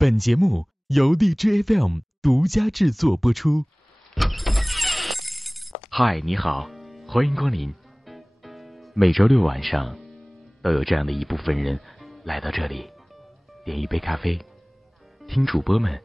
本节目由荔枝 FM 独家制作播出。嗨，你好，欢迎光临。每周六晚上，都有这样的一部分人来到这里，点一杯咖啡，听主播们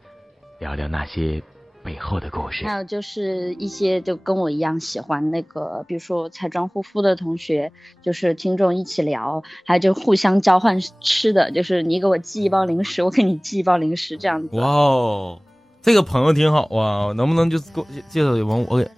聊聊那些。背后的故事，还有就是一些就跟我一样喜欢那个，比如说彩妆护肤的同学，就是听众一起聊，还有就互相交换吃的，就是你给我寄一包零食，我给你寄一包零食，这样子。哇哦，这个朋友挺好啊，能不能就给我介绍完我给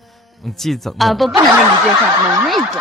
你寄怎么？啊不，不能给你介绍，萌妹子。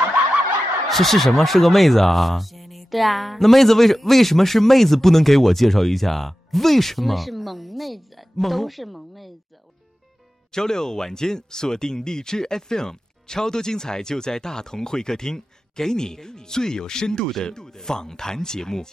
是是什么？是个妹子啊？对啊。那妹子为什为什么是妹子？不能给我介绍一下？为什么？是萌妹子，都是萌妹子。周六晚间锁定荔枝 FM，超多精彩就在大同会客厅，给你最有深度的访谈节目。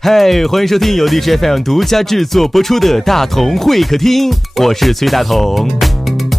嗨，欢迎收听由荔枝 FM 独家制作播出的大同会客厅，我是崔大同。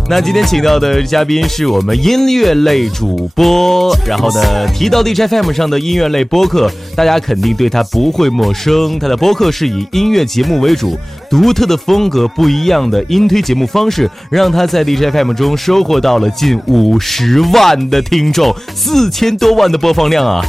那今天请到的嘉宾是我们音乐类主播，然后呢，提到 DJ FM 上的音乐类播客，大家肯定对他不会陌生。他的播客是以音乐节目为主，独特的风格、不一样的音推节目方式，让他在 DJ FM 中收获到了近五十万的听众，四千多万的播放量啊！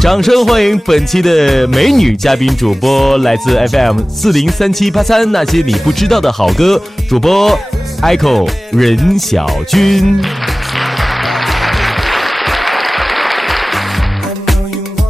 掌声欢迎本期的美女嘉宾主播，来自 FM 四零三七八三那些你不知道的好歌主播。Echo 任小军，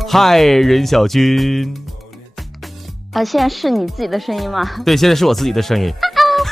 嗨，任小军。啊，现在是你自己的声音吗？对，现在是我自己的声音。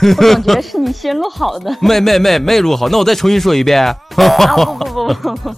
我总觉得是你先录好的。没没没没录好，那我再重新说一遍。不不不不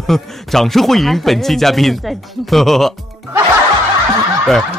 不。掌声欢迎本期嘉宾。对，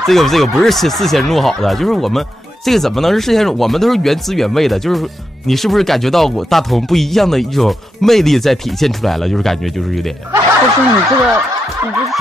这个这个不是事事先录好的，就是我们。这个怎么能是事先？我们都是原汁原味的，就是你是不是感觉到我大同不一样的一种魅力在体现出来了？就是感觉就是有点。就是你这个，你不是，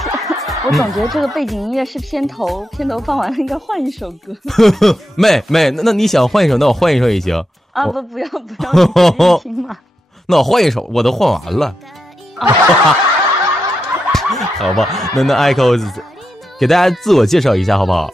我总觉得这个背景音乐是片头，片头放完了应该换一首歌。妹妹，那那你想换一首，那我换一首也行。啊不不要不要？那我换一首，我都换完了。好吧，那那 Echo 给大家自我介绍一下好不好？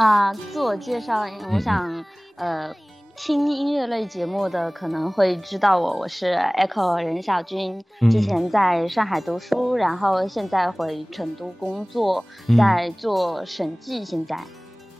啊，自我介绍，我想，呃，听音乐类节目的可能会知道我，我是 Echo 任小军，之前在上海读书，然后现在回成都工作，在做审计，现在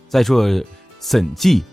在做审计，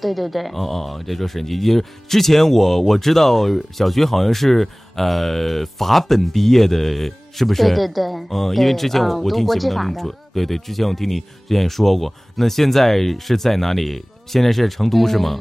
对对对，哦哦，在做审计，就是之前我我知道小军好像是呃法本毕业的。是不是？对对对，嗯，因为之前我我听节目当中说，对对，之前我听你之前也说过。那现在是在哪里？现在是在成都是吗？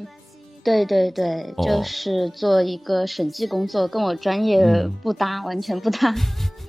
对对对，就是做一个审计工作，跟我专业不搭，完全不搭。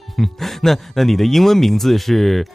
那那你的英文名字是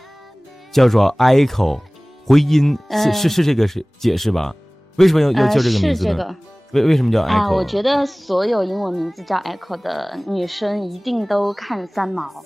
叫做 Echo，回音是是是这个是解释吧？为什么要要叫这个名字呢？为为什么叫 Echo？啊，我觉得所有英文名字叫 Echo 的女生一定都看三毛。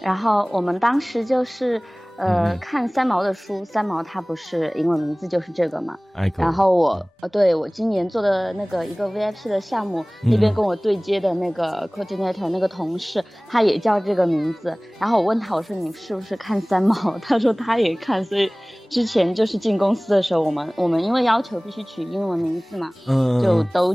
然后我们当时就是，呃，看三毛的书，三毛他不是英文名字就是这个嘛。然后我，呃，对我今年做的那个一个 VIP 的项目，那边跟我对接的那个 coordinator 那个同事，他也叫这个名字。然后我问他，我说你是不是看三毛？他说他也看。所以之前就是进公司的时候，我们我们因为要求必须取英文名字嘛，嗯，就都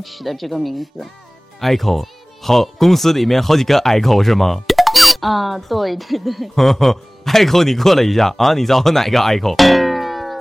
取的这个名字。Echo，好，公司里面好几个 Echo 是吗？啊，对对对，艾 口，你过来一下啊！你找哪个艾口？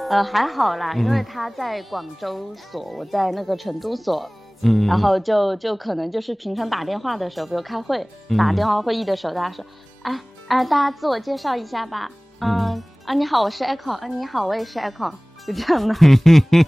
呃，还好啦，因为他在广州所，我在那个成都所，嗯，然后就就可能就是平常打电话的时候，比如开会打电话会议的时候，大家说，哎哎，大家自我介绍一下吧，嗯啊，你好，我是 Echo，嗯，你好，我也是 Echo，就这样的。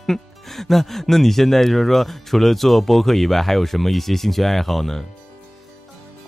那那你现在就是说，除了做播客以外，还有什么一些兴趣爱好呢？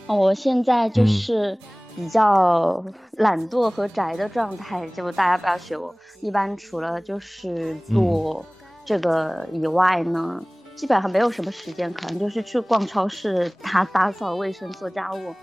我现在就是比较懒惰和宅的状态，就大家不要学我。一般除了就是做这个以外呢，基本上没有什么时间，可能就是去逛超市、打打扫卫生、做家务，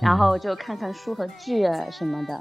然后就看看书和剧什么的。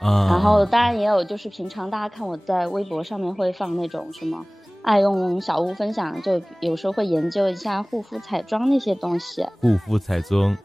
啊。然后当然也有，就是平常大家看我在微博上面会放那种什么。爱用小屋分享，就有时候会研究一下护肤彩妆那些东西。护肤彩妆。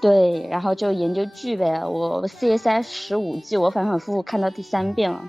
对，然后就研究剧呗。我 CSI 十五季，我反反复复看到第三遍了。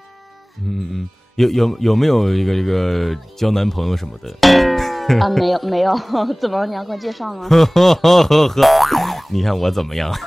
嗯嗯，有有有没有一个一个交男朋友什么的？啊，没有没有，怎么你要给我介绍吗？你看我怎么样？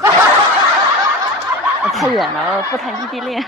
太远了，不谈异地恋。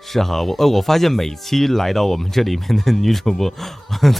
是哈，我呃，我发现每期来到我们这里面的女主播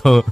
都。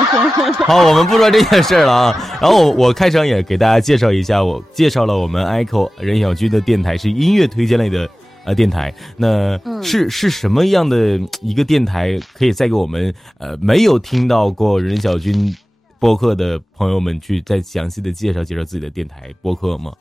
好，我们不说这件事了啊。然后我我开场也给大家介绍一下，我介绍了我们 Echo 任小军的电台是音乐推荐类的呃电台。那是是什么样的一个电台？可以再给我们呃没有听到过任小军播客的朋友们去再详细的介绍介绍自己的电台播客吗？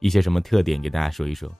一些什么特点给大家说一说？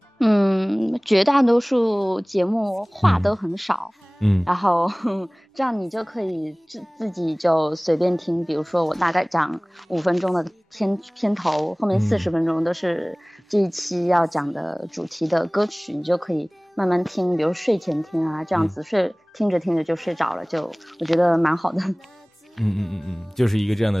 嗯，绝大多数节目话都很少。嗯，然后 这样你就可以自自己就随便听，比如说我大概讲五分钟的片片头，后面四十分钟都是这一期要讲的主题的歌曲，你就可以慢慢听，比如睡前听啊，这样子睡听着听着就睡着了，就我觉得蛮好的。嗯嗯嗯嗯，就是一个这样的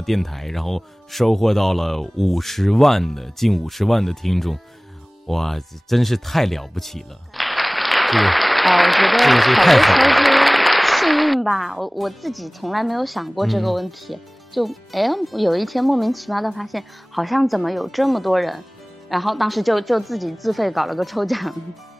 电台，然后收获到了五十万的近五十万的听众，哇，真是太了不起了，这个。啊，我觉得好多时候是幸运吧。我我自己从来没有想过这个问题，就哎，有一天莫名其妙的发现，好像怎么有这么多人，然后当时就就自己自费搞了个抽奖。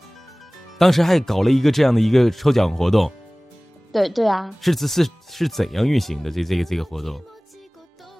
当时还搞了一个这样的一个抽奖活动。对对啊。是是是怎样运行的？这这个这个活动？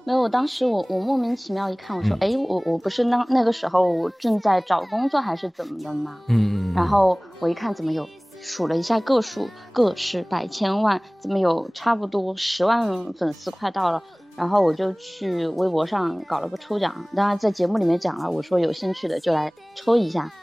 没有，我当时我我莫名其妙一看，我说哎，我我不是那那个时候我正在找工作还是怎么的吗？嗯嗯。然后我一看，怎么有？数了一下个数，个是百千万，怎么有差不多十万粉丝快到了？然后我就去微博上搞了个抽奖，当然在节目里面讲了，我说有兴趣的就来抽一下，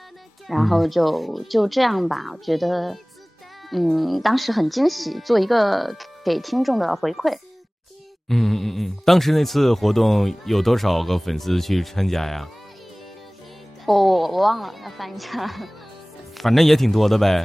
然后就就这样吧。我觉得，嗯，当时很惊喜，做一个给听众的回馈。嗯嗯嗯嗯，当时那次活动有多少个粉丝去参加呀？我我我忘了，要翻一下。反正也挺多的呗。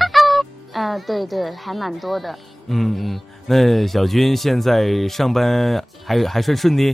嗯，对对，还蛮多的。嗯嗯，那小军现在上班还还算顺利？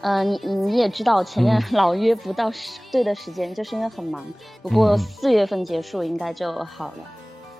呃，你你也知道，前面 老约不到时对的时间，就是因为很忙。不过四月份结束应该就好了。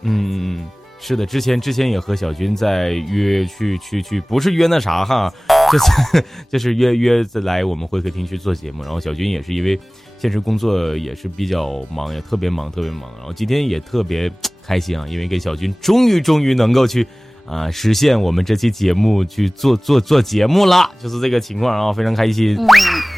嗯嗯，是的，之前之前也和小军在约去去去，不是约那啥哈，就是就是约约来我们会客厅去做节目。然后小军也是因为现实工作也是比较忙，也特别忙，特别忙。然后今天也特别。开心啊！因为跟小军终于终于能够去，啊，实现我们这期节目去做做做节目了，就是这个情况啊，非常开心。嗯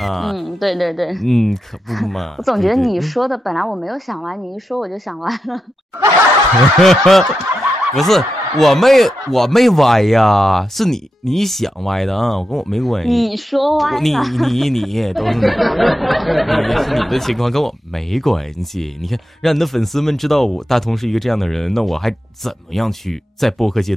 啊，嗯，对对对，嗯，可不嘛。我 总觉得你说的本来我没有想完，你一说我就想完了。不是，我没我没歪呀，是你你想歪的啊，我跟我没关系。你说歪你你你都是你，你是你的情况跟我没关系。你看，让你的粉丝们知道我大同是一个这样的人，那我还怎么样去在播客界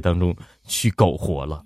当中去苟活了？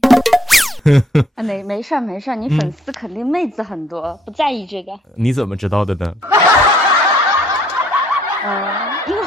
没没事儿没事儿，你粉丝肯定妹子很多，不在意这个。你怎么知道的呢？嗯，因为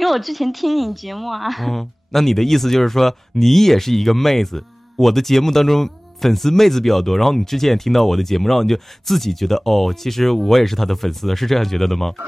因为我之前听你节目啊。嗯。那你的意思就是说，你也是一个妹子？我的节目当中粉丝妹子比较多，然后你之前也听到我的节目，然后你就自己觉得哦，其实我也是他的粉丝，是这样觉得的吗？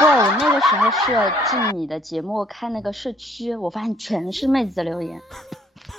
不，我那个时候是进你的节目看那个社区，我发现全是妹子的留言。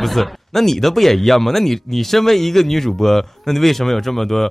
不是，那你的不也一样吗？那你你身为一个女主播，那你为什么有这么多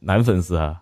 男粉丝啊？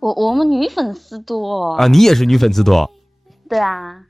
我我们女粉丝多啊，你也是女粉丝多。对啊，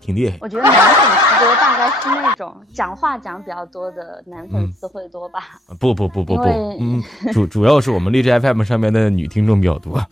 挺厉害。我觉得男粉丝多，大概是那种讲话讲比较多的男粉丝会多吧？不不不不不，嗯，主主要是我们荔枝 FM 上面的女听众比较多。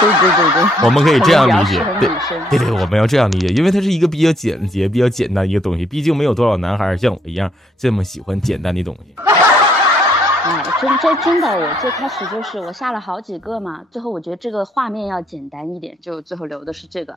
对对对对，我们可以这样理解。对对对，我们要这样理解，因为它是一个比较简洁、比较简单一个东西。毕竟没有多少男孩像我一样这么喜欢简单的东西。哎，真真真的，我最开始就是我下了好几个嘛，最后我觉得这个画面要简单一点，就最后留的是这个。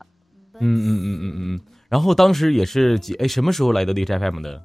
嗯嗯嗯嗯嗯。然后当时也是几哎什么时候来的 D J F M 的？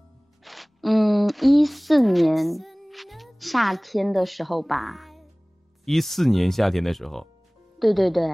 嗯，一四年夏天的时候吧。一四年夏天的时候。对对对。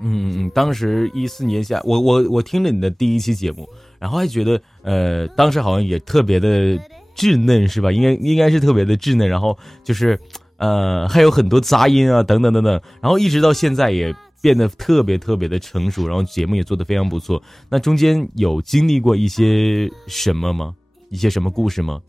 嗯嗯，当时一四年下，我我我听了你的第一期节目，然后还觉得，呃，当时好像也特别的稚嫩，是吧？应该应该是特别的稚嫩，然后就是，呃，还有很多杂音啊，等等等等，然后一直到现在也变得特别特别的成熟，然后节目也做得非常不错。那中间有经历过一些什么吗？一些什么故事吗？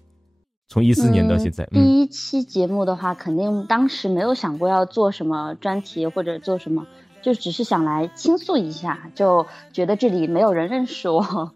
从一四年到现在，第一期节目的话，肯定当时没有想过要做什么专题或者做什么，就只是想来倾诉一下，就觉得这里没有人认识我，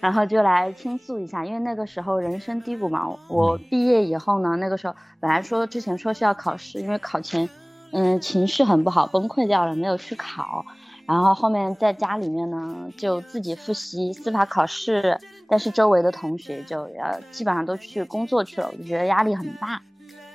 然后就来倾诉一下。因为那个时候人生低谷嘛，我毕业以后呢，那个时候本来说之前说是要考试，因为考前，嗯，情绪很不好，崩溃掉了，没有去考。然后后面在家里面呢，就自己复习司法考试，但是周围的同学就要基本上都去工作去了，我就觉得压力很大。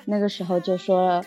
那个时候就说，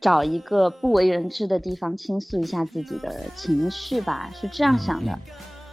找一个不为人知的地方倾诉一下自己的情绪吧，是这样想的。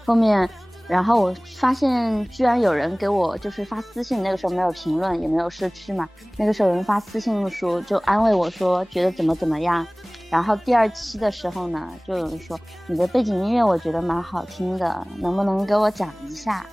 后面，然后我发现居然有人给我就是发私信，那个时候没有评论，也没有社区嘛。那个时候有人发私信说，就安慰我说，觉得怎么怎么样。然后第二期的时候呢，就有人说你的背景音乐我觉得蛮好听的，能不能给我讲一下？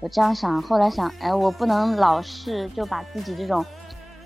我这样想，后来想，哎，我不能老是就把自己这种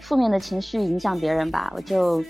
负面的情绪影响别人吧，我就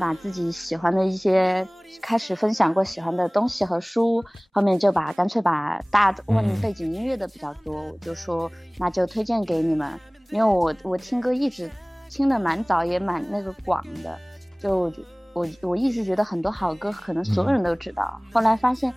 把自己喜欢的一些开始分享过喜欢的东西和书，后面就把干脆把大问背景音乐的比较多，我就说那就推荐给你们，因为我我听歌一直听的蛮早也蛮那个广的，就。我我一直觉得很多好歌可能所有人都知道，后来发现，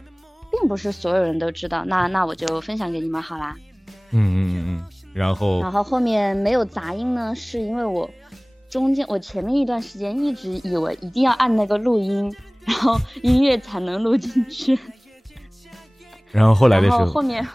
并不是所有人都知道。那那我就分享给你们好啦。嗯嗯嗯嗯。然后。然后后面没有杂音呢，是因为我中间我前面一段时间一直以为一定要按那个录音，然后音乐才能录进去。然后后来的时候。后面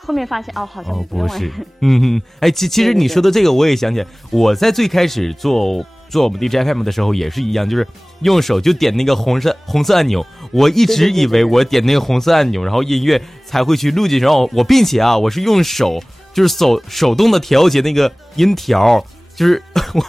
后面发现哦，好像不是。嗯嗯。哎，其 其实你说的这个我也想起来，我在最开始做。做我们 DJFM 的时候也是一样，就是用手就点那个红色红色按钮。我一直以为我点那个红色按钮，然后音乐才会去录进去。然后我并且啊，我是用手就是手手动的调节那个音条，就是 我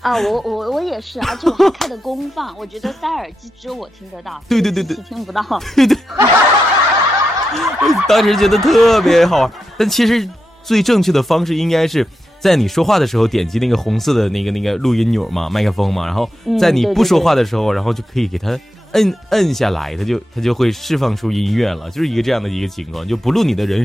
啊，我我我也是，而且我还开的功放。我觉得塞耳机只有我听得到，对对对对，听不到。对对，当时觉得特别好玩，但其实最正确的方式应该是。在你说话的时候，点击那个红色的那个那个录音钮嘛，麦克风嘛，然后在你不说话的时候，然后就可以给它摁摁下来，它就它就会释放出音乐了，就是一个这样的一个情况，就不录你的人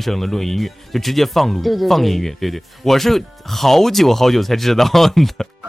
声了，录音乐就直接放录放音乐，对对，我是好久好久才知道的。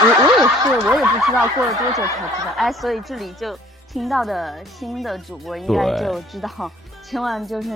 我我也是，我也不知道过了多久才知道，哎，所以这里就听到的新的主播应该就知道。千万就是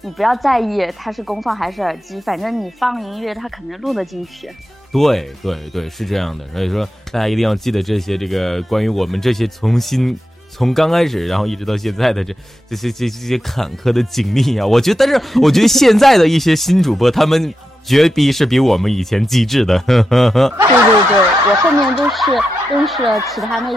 你不要在意它是功放还是耳机，反正你放音乐，它肯定录得进去。对对对，是这样的。所以说，大家一定要记得这些这个关于我们这些重新从刚开始，然后一直到现在的这这些这这些坎坷的经历啊。我觉得，但是我觉得现在的一些新主播，他们绝逼是比我们以前机智的。对对对，我后面都是认识了其他那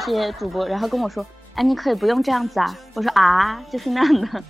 些主播，然后跟我说：“哎，你可以不用这样子啊。”我说：“啊，就是那样的。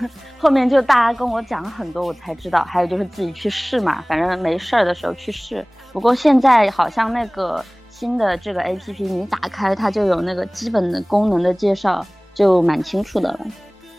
”后面就大家跟我讲了很多，我才知道。还有就是自己去试嘛，反正没事儿的时候去试。不过现在好像那个新的这个 A P P，你打开它就有那个基本的功能的介绍，就蛮清楚的了。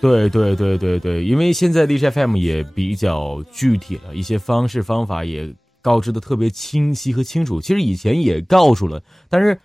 对对对对对，因为现在 D J F M 也比较具体了，一些方式方法也告知的特别清晰和清楚。其实以前也告诉了，但是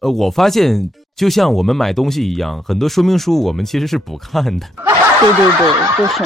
呃，我发现就像我们买东西一样，很多说明书我们其实是不看的。对对对，就是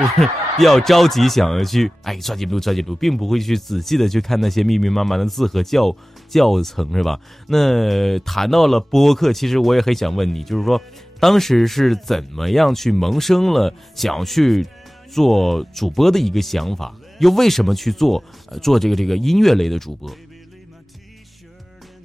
就是 比较着急，想要去哎抓紧录抓紧录，并不会去仔细的去看那些密密麻麻的字和教教程，是吧？那谈到了播客，其实我也很想问你，就是说当时是怎么样去萌生了想要去做主播的一个想法，又为什么去做呃做这个这个音乐类的主播？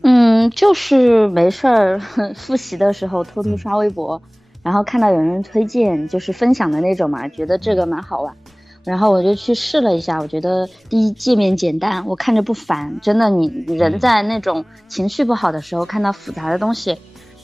嗯，就是没事儿 复习的时候偷偷刷微博。然后看到有人推荐，就是分享的那种嘛，觉得这个蛮好玩，然后我就去试了一下。我觉得第一界面简单，我看着不烦。真的，你人在那种情绪不好的时候，看到复杂的东西，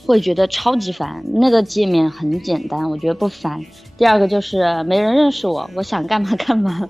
会觉得超级烦。那个界面很简单，我觉得不烦。第二个就是没人认识我，我想干嘛干嘛。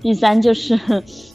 第三就是，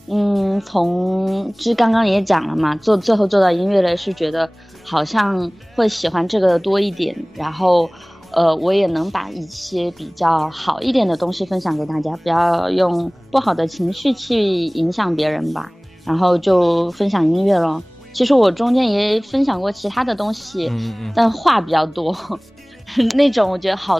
嗯，从其实刚刚也讲了嘛，做最后做到音乐类是觉得好像会喜欢这个多一点，然后。呃，我也能把一些比较好一点的东西分享给大家，不要用不好的情绪去影响别人吧。然后就分享音乐咯。其实我中间也分享过其他的东西，但话比较多，那种我觉得好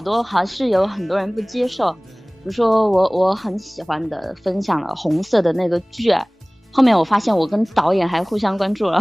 多还是有很多人不接受。比如说我我很喜欢的分享了红色的那个剧，后面我发现我跟导演还互相关注了，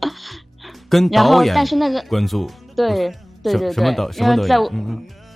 跟导演，但是那个关注，对。对对对，因为在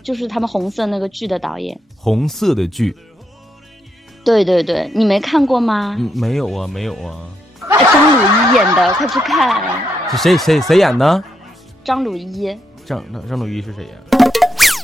就是他们红色那个剧的导演，红色的剧，对对对，你没看过吗？没有啊，没有啊。张鲁一演的，快去看。是谁谁谁演的？张鲁一。张张张鲁一是谁呀？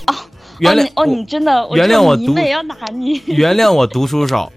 哦，原谅哦，你真的原谅我读要打你，原谅我读书少。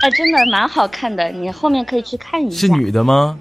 哎，真的蛮好看的，你后面可以去看一下。是女的吗？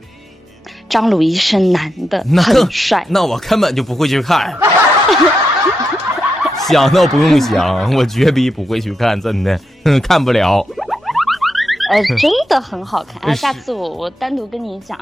张鲁一是男的，很帅。那我根本就不会去看，想都不用想，我绝逼不会去看，真的看不了。呃，真的很好看啊！下次我我单独跟你讲。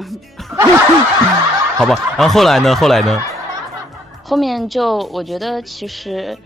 好吧，然后后来呢？后来呢？后面就我觉得其实。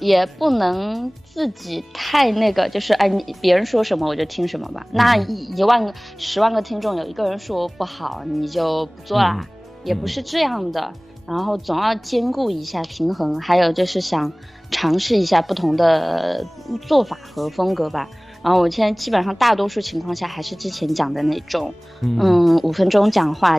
也不能自己太那个，就是哎，你别人说什么我就听什么吧。那一一万个、十万个听众有一个人说不好，你就不做啦，也不是这样的。然后总要兼顾一下平衡，还有就是想尝试一下不同的做法和风格吧。然后我现在基本上大多数情况下还是之前讲的那种，嗯，五分钟讲话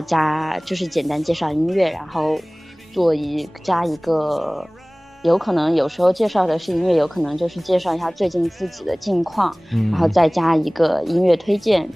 加就是简单介绍音乐，然后做一加一个。有可能有时候介绍的是音乐，有可能就是介绍一下最近自己的近况，然后再加一个音乐推荐，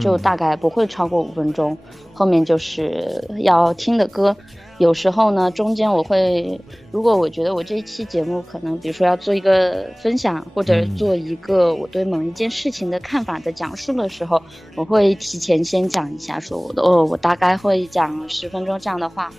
就大概不会超过五分钟。后面就是要听的歌，有时候呢中间我会，如果我觉得我这一期节目可能，比如说要做一个分享，或者做一个我对某一件事情的看法的讲述的时候，我会提前先讲一下，说我的哦，我大概会讲十分钟这样的话。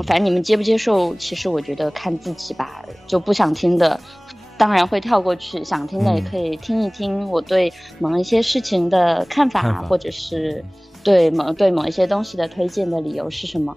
嗯，反正你们接不接受，其实我觉得看自己吧。就不想听的，当然会跳过去；想听的也可以听一听我对某一些事情的看法，或者是对某对某一些东西的推荐的理由是什么。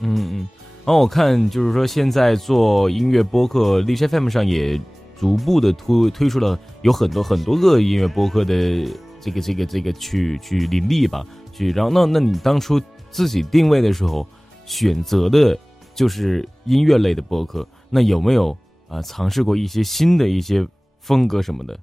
嗯嗯。然后我看就是说，现在做音乐播客，荔枝 FM 上也逐步的推推出了有很多很多个音乐播客的这个这个这个去去林立吧，去。然后那那你当初自己定位的时候。选择的就是音乐类的播客，那有没有啊尝试过一些新的一些风格什么的？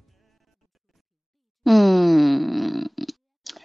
嗯，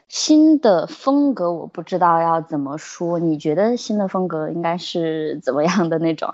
新的风格我不知道要怎么说。你觉得新的风格应该是怎么样的那种？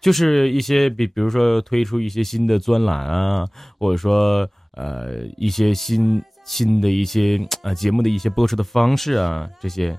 就是一些比，比如说推出一些新的专栏啊，或者说呃一些新新的一些呃节目的一些播出的方式啊这些。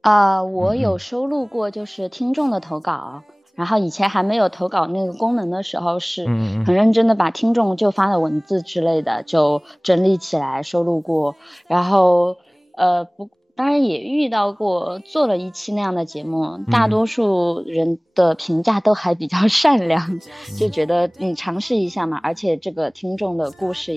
啊，我有收录过，就是听众的投稿。然后以前还没有投稿那个功能的时候，是很认真的把听众就发的文字之类的就整理起来收录过。然后，呃，不，当然也遇到过做了一期那样的节目，大多数人的评价都还比较 善良，就觉得你尝试一下嘛，而且这个听众的故事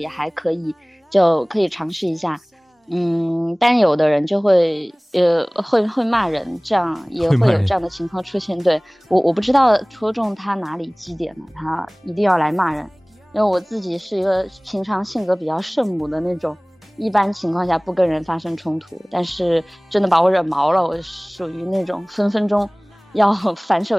也还可以，就可以尝试一下。嗯，但有的人就会呃会会骂人，这样也会有这样的情况出现。对我我不知道戳中他哪里基点了，他一定要来骂人。因为我自己是一个平常性格比较圣母的那种，一般情况下不跟人发生冲突，但是真的把我惹毛了，我属于那种分分钟要 反手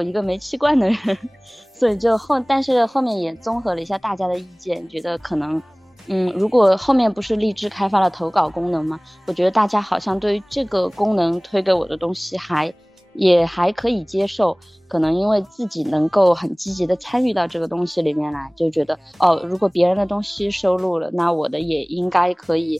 一个煤气罐的人。所以就后，但是后面也综合了一下大家的意见，觉得可能。嗯，如果后面不是荔枝开发了投稿功能吗？我觉得大家好像对于这个功能推给我的东西还也还可以接受，可能因为自己能够很积极的参与到这个东西里面来，就觉得哦，如果别人的东西收录了，那我的也应该可以，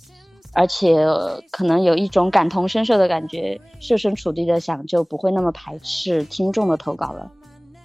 而且可能有一种感同身受的感觉，设身处地的想，就不会那么排斥听众的投稿了。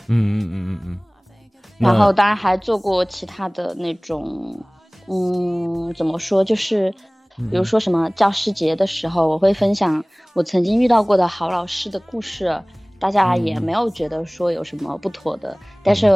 嗯嗯嗯嗯嗯。然后当然还做过其他的那种。嗯，怎么说？就是，比如说什么教师节的时候，我会分享我曾经遇到过的好老师的故事，大家也没有觉得说有什么不妥的。但是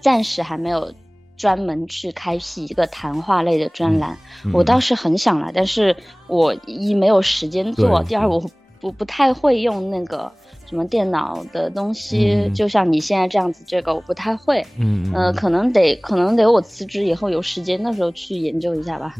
暂时还没有专门去开辟一个谈话类的专栏，我倒是很想来，但是我一没有时间做，第二我不不太会用那个什么电脑的东西，就像你现在这样子，这个我不太会。嗯呃，可能得可能得我辞职以后有时间，的时候去研究一下吧。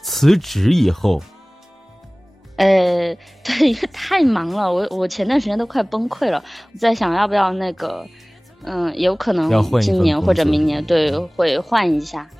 辞职以后。呃，对，因为太忙了，我我前段时间都快崩溃了。我在想要不要那个，嗯，有可能今年或者明年，对，会换一下。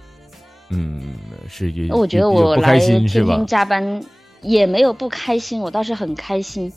嗯，是。我觉得我来天天加班也没有不开心，我倒是很开心。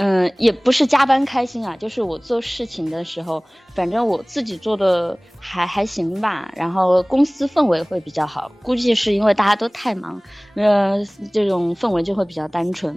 嗯，也不是加班开心啊，就是我做事情的时候，反正我自己做的还还行吧。然后公司氛围会比较好，估计是因为大家都太忙，呃，这种氛围就会比较单纯，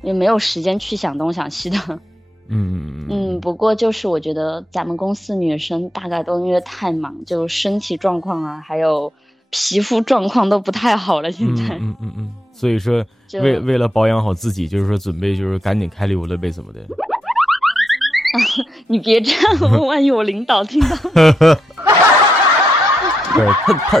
也没有时间去想东想西的。嗯嗯。不过就是我觉得咱们公司女生大概都因为太忙，就身体状况啊，还有皮肤状况都不太好了。现在。嗯嗯嗯。所以说。为为了保养好自己，就是说准备就是赶紧开溜了呗，怎么的。你别这样，万一我领导听到。对他他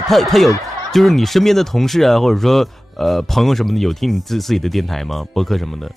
他他有，就是你身边的同事啊，或者说呃朋友什么的，有听你自自己的电台吗？博客什么的？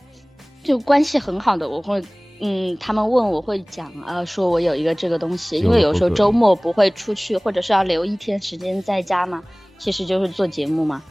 就关系很好的，我会嗯，他们问我会讲啊，说我有一个这个东西，因为有时候周末不会出去，或者是要留一天时间在家嘛，其实就是做节目嘛。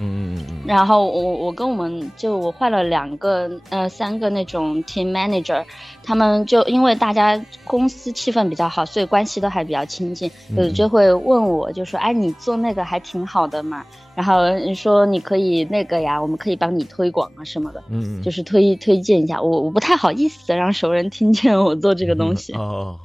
嗯嗯嗯，然后我我跟我们就我换了两个呃三个那种 team manager，他们就因为大家公司气氛比较好，所以关系都还比较亲近，嗯。就会问我就说哎你做那个还挺好的嘛，然后你说你可以那个呀，我们可以帮你推广啊什么的，嗯嗯，就是推推荐一下，我我不太好意思让熟人听见我做这个东西。哦。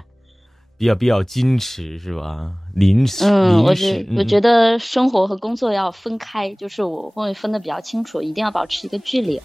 比较比较矜持是吧？临时，嗯，我觉我觉得生活和工作要分开，就是我会分的比较清楚，一定要保持一个距离。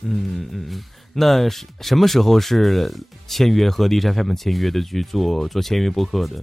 嗯嗯嗯，那是什么时候是签约和 DJ FM 签约的去做做签约播客的？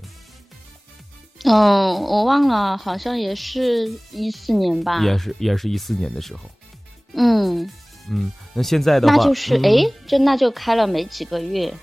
嗯，我忘了，好像也是一四年吧。也是也是一四年的时候。嗯嗯，那现在的话，那就是哎，就那就开了没几个月。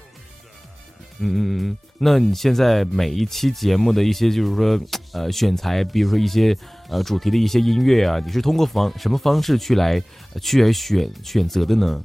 嗯嗯嗯，那你现在每一期节目的一些，就是说，呃，选材，比如说一些呃主题的一些音乐啊，你是通过方什么方式去来去来选选择的呢？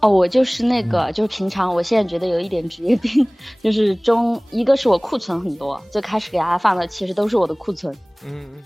哦，我就是那个，就是平常，我现在觉得有一点职业病，就是中一个是我库存很多，最开始给大家放的其实都是我的库存。嗯嗯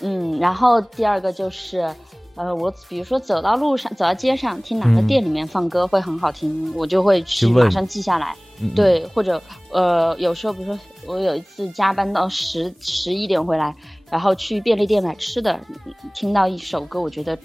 嗯，然后第二个就是。呃，我比如说走到路上，走到街上，听哪个店里面放歌会很好听，我就会去马上记下来。对，或者呃，有时候比如说我有一次加班到十十一点回来，然后去便利店买吃的，听到一首歌，我觉得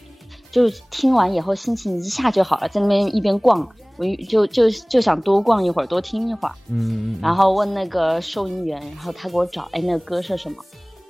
就听完以后心情一下就好了，在那边一边逛，我就就就想多逛一会儿，多听一会儿。嗯。然后问那个收银员，然后他给我找，哎，那个歌是什么？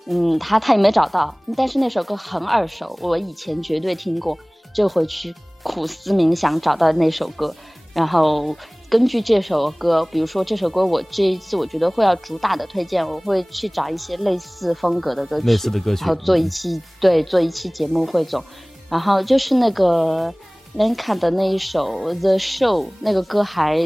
嗯，他他也没找到，但是那首歌很耳熟，我以前绝对听过，就回去苦思冥想找到那首歌，然后根据这首歌，比如说这首歌我这一次我觉得会要主打的推荐，我会去找一些类似风格的歌曲，类似的歌曲，然后做一期对做一期节目汇总，然后就是那个。Lenka 的那一首《The Show》那个歌还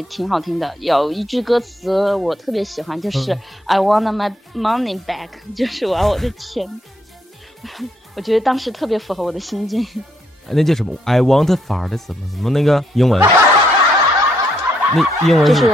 挺好听的，有一句歌词我特别喜欢，就是 "I want my money back"，就是我要我的钱。我觉得当时特别符合我的心境。那叫什么？I want fart 什么什么那个英文？那英文就是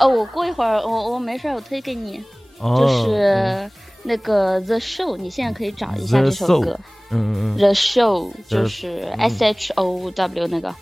哦，我过一会儿我我没事，我推给你。就是那个《The Show》，你现在可以找一下这首歌。嗯嗯嗯，The Show 就是 S H O W 那个，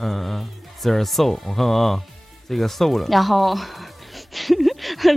嗯嗯，The Show，我看看啊，这个 Show 了。然后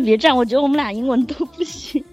别这样，我觉得我们俩英文都不行。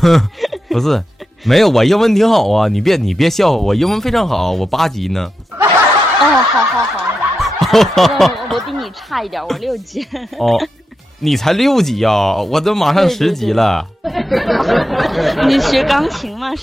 不是，没有，我英文挺好啊，你别你别笑话我，英文非常好，我八级呢。哦，好好好，我我比你差一点，我六级。哦，你才六级呀，我都马上十级了。你学钢琴吗？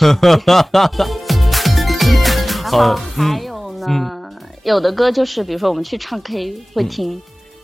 然后还有呢，有的歌就是比如说我们去唱 K 会听，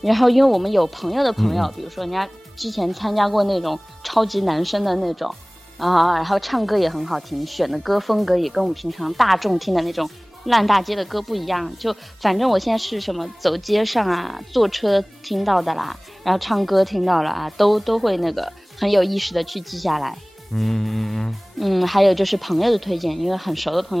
然后因为我们有朋友的朋友，比如说人家之前参加过那种超级男生的那种啊，然后唱歌也很好听，选的歌风格也跟我们平常大众听的那种烂大街的歌不一样。就反正我现在是什么走街上啊，坐车听到的啦，然后唱歌听到了啊，都都会那个很有意识的去记下来。嗯嗯嗯嗯，还有就是朋友的推荐，因为很熟的朋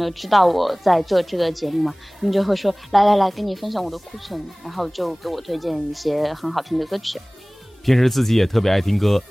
友知道我在做这个节目嘛，他们就会说来来来，跟你分享我的库存，然后就给我推荐一些很好听的歌曲。平时自己也特别爱听歌，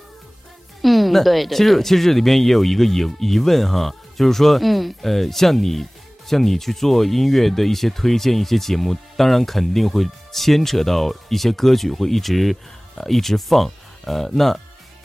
嗯，对对。其实其实这里边也有一个疑疑问哈，就是说，嗯呃，像你像你去做音乐的一些推荐一些节目，当然肯定会牵扯到一些歌曲会一直呃一直放，呃，那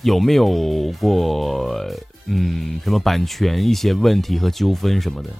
有没有过嗯什么版权一些问题和纠纷什么的？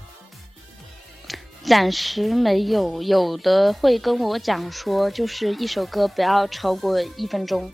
暂时没有，有的会跟我讲说，就是一首歌不要超过一分钟。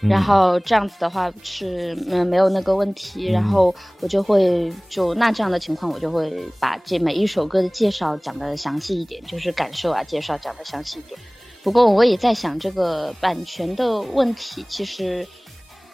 然后这样子的话是嗯没有那个问题，然后我就会就那这样的情况我就会把这每一首歌的介绍讲的详细一点，就是感受啊介绍讲的详细一点。不过我也在想这个版权的问题其实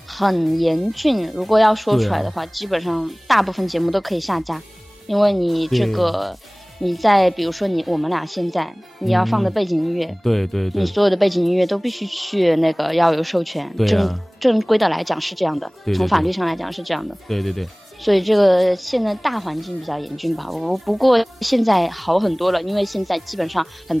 很严峻，如果要说出来的话，基本上大部分节目都可以下架，因为你这个。你在比如说你我们俩现在你要放的背景音乐，对对对，你所有的背景音乐都必须去那个要有授权，正正规的来讲是这样的，从法律上来讲是这样的。对对对。所以这个现在大环境比较严峻吧，我不过现在好很多了，因为现在基本上很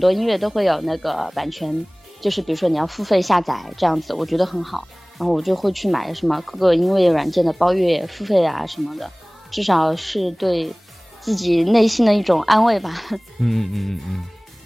多音乐都会有那个版权，就是比如说你要付费下载这样子，我觉得很好，然后我就会去买什么各个音乐软件的包月付费啊什么的，至少是对。自己内心的一种安慰吧。嗯嗯嗯嗯，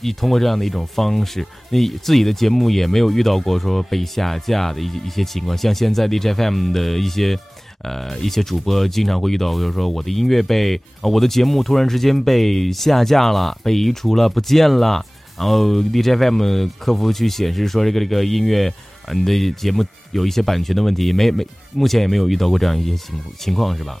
你通过这样的一种方式，你自己的节目也没有遇到过说被下架的一一些情况。像现在 DJFM 的一些呃一些主播经常会遇到，就是说我的音乐被啊我的节目突然之间被下架了，被移除了，不见了。然后 DJFM 客服去显示说这个这个音乐啊你的节目有一些版权的问题，没没目前也没有遇到过这样一些情情况是吧？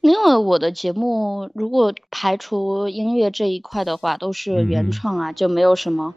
因为我的节目如果排除音乐这一块的话，都是原创啊，就没有什么，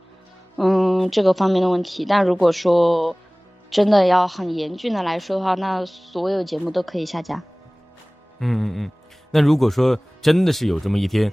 嗯，这个方面的问题。但如果说真的要很严峻的来说的话，那所有节目都可以下架。嗯嗯嗯。那如果说真的是有这么一天，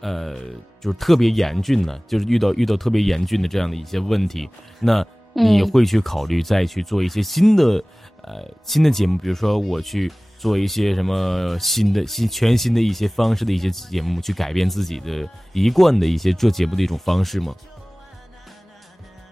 呃，就是特别严峻的，就是遇到遇到特别严峻的这样的一些问题，那你会去考虑再去做一些新的呃新的节目，比如说我去。做一些什么新的、新全新的一些方式的一些节目，去改变自己的一贯的一些做节目的一种方式吗？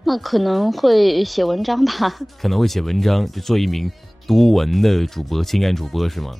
那可能会写文章吧。可能会写文章，就做一名读文的主播、情感主播是吗？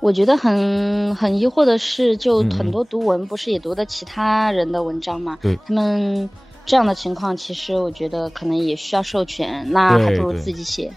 我觉得很很疑惑的是，就很多读文不是也读的其他人的文章吗？对，他们这样的情况，其实我觉得可能也需要授权，那还不如自己写。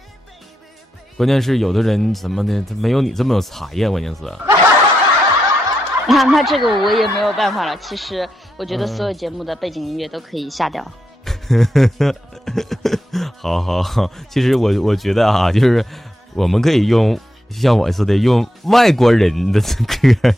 关键是有的人怎么的，他没有你这么有才呀！关键是，那那这个我也没有办法了。其实我觉得所有节目的背景音乐都可以下掉。好好好，其实我我觉得啊，就是我们可以用像我似的用外国人的歌。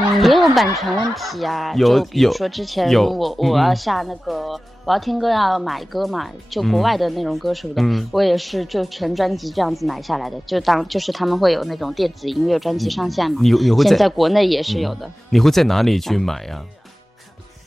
嗯，也有版权问题啊。有有说之前我我要下那个我要听歌要买歌嘛，就国外的那种歌手的，我也是就全专辑这样子买下来的，就当就是他们会有那种电子音乐专辑上线嘛。你你会现在国内也是有的。你会在哪里去买呀？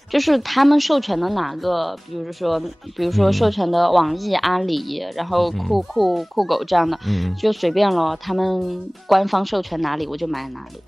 就是他们授权的哪个，比如说比如说授权的网易、阿里，然后酷酷酷狗这样的，就随便咯。他们官方授权哪里，我就买哪里。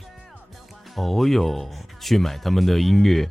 哦哟，去买他们的音乐。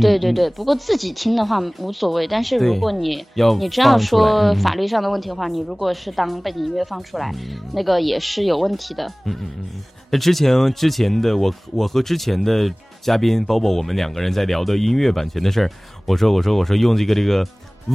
对对对，不过自己听的话无所谓。但是如果你要你这样说法律上的问题的话，你如果是当背景音乐放出来，那个也是有问题的。嗯嗯嗯嗯。那之前之前的我我和之前的嘉宾包包，我们两个人在聊的音乐版权的事儿，我说我说我说用这个这个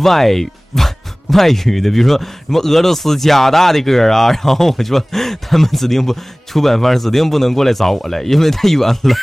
外外 外语的，比如说什么俄罗斯加大的歌啊，然后我说他们指定不出版方指定不能过来找我来，因为太远了。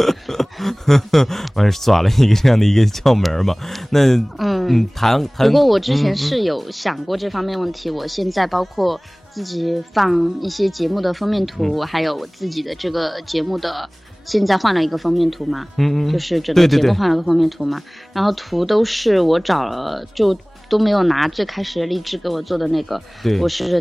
完事耍了一个这样的一个窍门嘛？那嗯，谈谈。不过我之前是有想过这方面问题。我现在包括自己放一些节目的封面图，还有我自己的这个节目的，现在换了一个封面图嘛？嗯嗯，就是整个节目换了个封面图嘛。然后图都是我找了，就都没有拿最开始励志给我做的那个。我是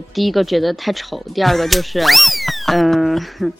第一个觉得太丑，第二个就是，嗯。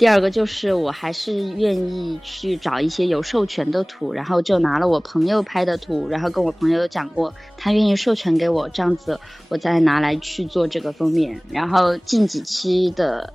第二个就是我还是愿意去找一些有授权的图，然后就拿了我朋友拍的图，然后跟我朋友讲过，他愿意授权给我，这样子我再拿来去做这个封面。然后近几期的，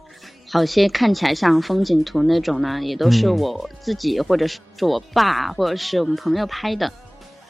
好些看起来像风景图那种呢，也都是我自己或者是我爸或者是我们朋友拍的。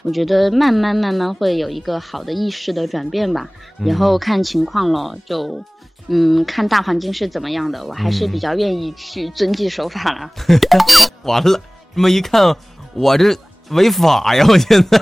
我觉得慢慢慢慢会有一个好的意识的转变吧，以后看情况咯，就。嗯，看大环境是怎么样的，我还是比较愿意去遵纪守法了。完了，这么一看，我这违法呀！我现在，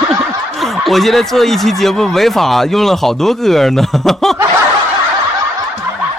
我现在做一期节目违法，用了好多歌呢。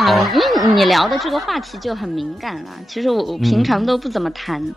啊，因为你聊的这个话题就很敏感了。其实我我平常都不怎么谈。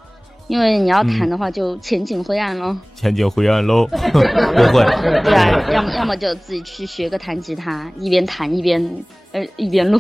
因为你要弹的话，就前景灰暗喽。前景灰暗喽，不会。对啊，要么要么就自己去学个弹吉他，一边弹一边呃一边录。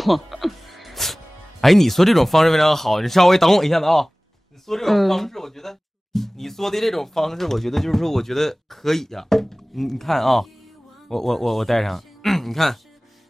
哎，你说这种方式非常好，你稍微等我一下子啊。你说这种方式，我觉得你说的这种方式，我觉得就是说，我觉得可以呀。你你看啊，我我我我带上，你看，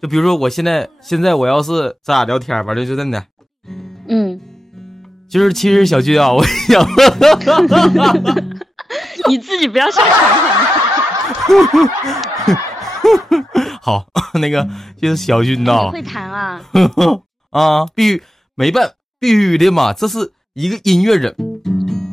就比如说我现在现在我要是咱俩聊天完了就真的，嗯。就是其实小军啊，我想，你自己不要上场。好，那个就是小军呐，会弹啊，啊，必须没办必须的嘛，这是一个音乐人，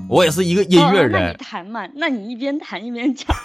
我也是一个音乐人。那你弹嘛，那你一边弹一边讲。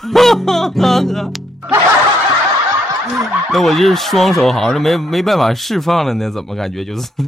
那我这双手好像是没没办法释放了呢，怎么感觉就是？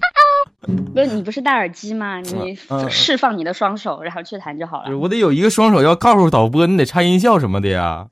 不是你不是戴耳机吗？你释放你的双手，然后去弹就好了。我得有一个双手，要告诉导播，你得插音效什么的呀。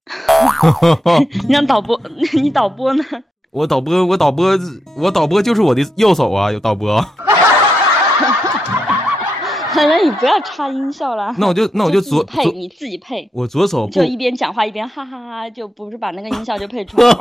你让导播，你导播呢？我导播，我导播，我导播就是我的右手啊，有导播。那你不要插音效了。那我就那我就左配，你自己配。我左手就一边讲话一边哈哈哈，就不是把那个音效就配出来。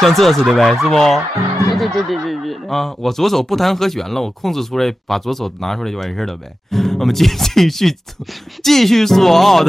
像这似的呗，是不？对对对对对对。啊，我左手不弹和弦了，我控制出来，把左手拿出来就完事了呗。我们继继续继续说啊，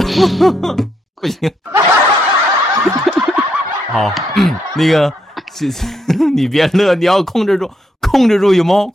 不行。好，那个，你别乐，你要控制住，控制住有吗？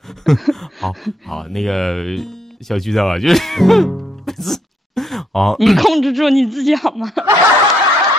好好，那个小区的啊，就 是，好，你控制住你自己好吗？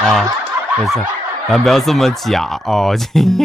啊，没事。咱不要这么假哦，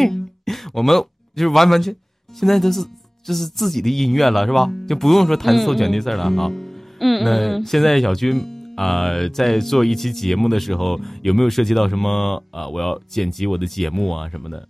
我们就是完完全现在都是就是自己的音乐了，是吧？就不用说弹授权的事了哈。嗯那现在小军啊，在做一期节目的时候，有没有涉及到什么啊？我要剪辑我的节目啊什么的？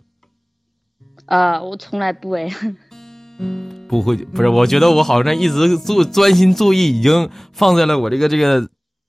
啊，我从来不哎。不会，不是，我觉得我好像一直做专心注意，已经放在了我这个这个。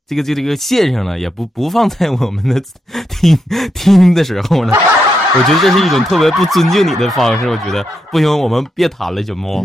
这个这个这个线上了，也不不放在我们的 听听的时候了。我觉得这是一种特别不尊敬你的方式。我觉得不行，我们别谈了，行不？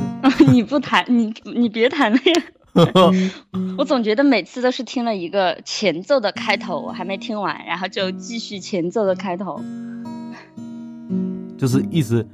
你不谈，你你别谈了呀。我总觉得每次都是听了一个前奏的开头，我还没听完，然后就继续前奏的开头。就是意思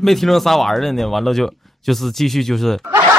没听着啥玩意儿呢，完了就就是继续就是。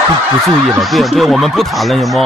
不不注意了，对对，我们不谈了，行不？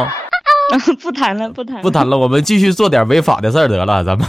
不谈了，不谈，不谈了，我们继续做点违法的事儿得了，咱们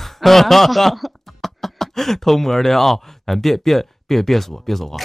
偷摸的啊，咱别别别别说，别说话。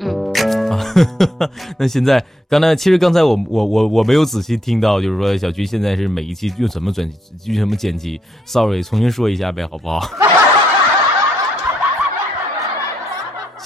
嗯啊，那现在刚才其实刚才我我我我没有仔细听到，就是说小军现在是每一期用什么转用什么剪辑？Sorry，重新说一下呗，好不好？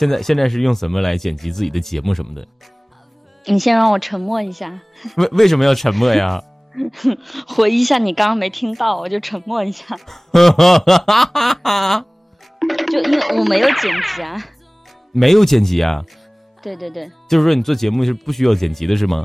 现在现在是用什么来剪辑自己的节目什么的？你先让我沉默一下。为为什么要沉默呀？回忆一下你刚刚没听到，我就沉默一下。就因为我没有剪辑啊。没有剪辑啊？对对对。就是说你做节目是不需要剪辑的是吗？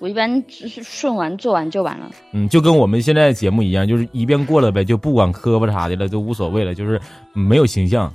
我一般只是顺完做完就完了。嗯，就跟我们现在节目一样，就是一遍过了呗，就不管磕巴啥的了，都无所谓了，就是没有形象。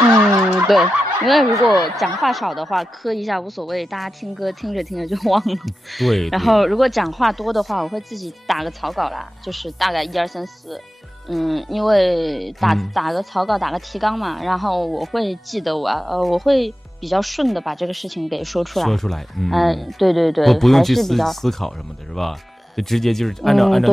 嗯，对。因为如果讲话少的话，磕一下无所谓，大家听歌听着听着就忘了。对。然后如果讲话多的话，我会自己打个草稿啦，就是大概一二三四，嗯，因为打打个草稿，打个提纲嘛，然后我会记得我呃，我会比较顺的把这个事情给说出来。说出来，嗯，对对对，不用去思思考什么的，是吧？就直接就是按照按照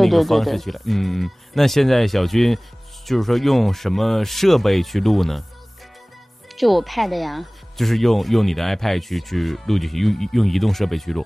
那个方式去了。嗯嗯。那现在小军就是说用什么设备去录呢？就我 Pad 呀。就是用用你的 iPad 去去录进去，用用移动设备去录。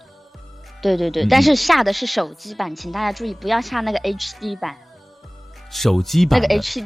对对对，但是下的是手机版，请大家注意不要下那个 HD 版。手机版那个 HD。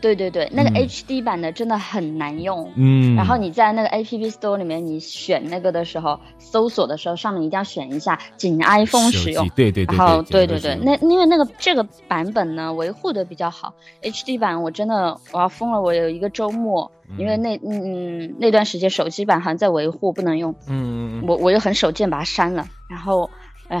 对对对，那个 HD 版的真的很难用。嗯，然后你在那个 App Store 里面，你选那个的时候，搜索的时候，上面一定要选一下仅 iPhone 使用。对对对。然后对对对，那因为那个这个版本呢，维护的比较好。HD 版我真的我要疯了，我有一个周末，因为那嗯那段时间手机版好像在维护，不能用。嗯嗯我我又很手贱把它删了，然后然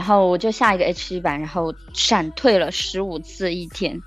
后我就下一个 HD 版，然后闪退了十五次一天。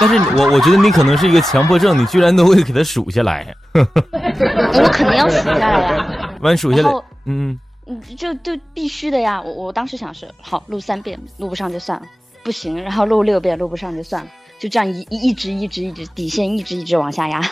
但是我我觉得你可能是一个强迫症，你居然都会给它数下来。我肯定要数下来呀。完数下来，嗯嗯，就就必须的呀。我我当时想是，好录三遍，录不上就算了，不行，然后录六遍，录不上就算了，就这样一一直一直一直底线一直一直往下压，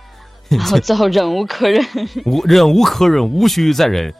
然后最后忍无可忍，无忍无可忍，无需再忍，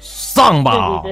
上吧。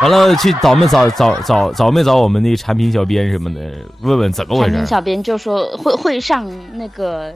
完了，去找没找找找找没找我们的产品小编什么的，问问怎么回事。产品小编就说会会上那个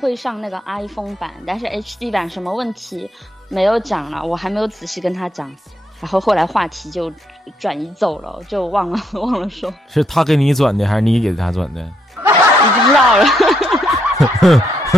会上那个 iPhone 版，但是 HD 版什么问题没有讲了，我还没有仔细跟他讲。然后后来话题就转移走了，就忘了 忘了说。是他给你转的，还是你给他转的？你不知道了。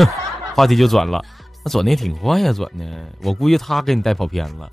话题就转了。那转的也挺快呀，转的，我估计他给你带跑偏了，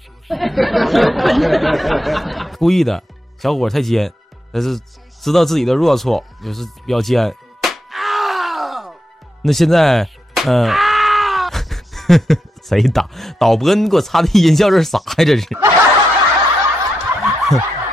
故意的，小伙太尖，但是知道自己的弱处，就是比较尖。那现在，嗯，谁打导播？你给我插的音效这是啥呀？这是？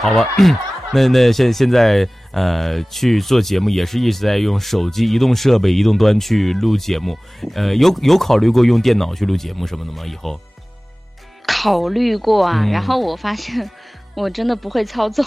好吧。那那现现在呃去做节目也是一直在用手机移动设备移动端去录节目，呃有有考虑过用电脑去录节目什么的吗？以后考虑过啊，然后我发现我真的不会操作。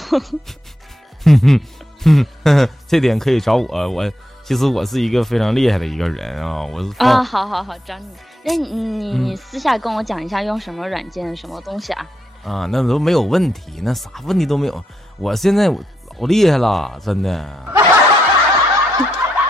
哼 哼这点可以找我，我其实我是一个非常厉害的一个人啊，我是啊，好好好，找你。那你你你私下跟我讲一下用什么软件什么东西啊？啊，那都没有问题，那啥问题都没有。我现在我老厉害了，真的。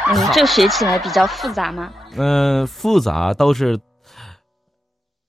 嗯，这学起来比较复杂吗？嗯，复杂倒是。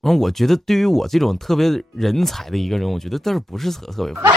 嗯，我觉得对于我这种特别人才的一个人，我觉得倒是不是特特别复杂。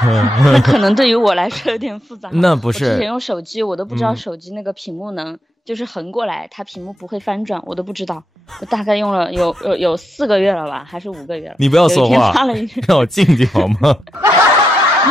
那可能对于我来说有点复杂。那不是。之前用手机，我都不知道手机那个屏幕能。就是横过来，它屏幕不会翻转，我都不知道。我大概用了有有有四个月了吧，还是五个月了？你不要说话，让我静静好吗？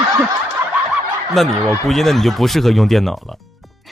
那你我估计那你就不适合用电脑了。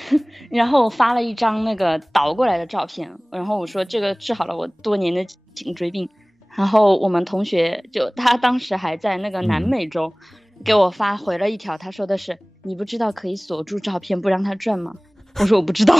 然后我发了一张那个倒过来的照片，然后我说这个治好了我多年的颈椎病。然后我们同学就他当时还在那个南美洲，给我发回了一条，他说的是你不知道可以锁住照片不让它转吗？我说我不知道，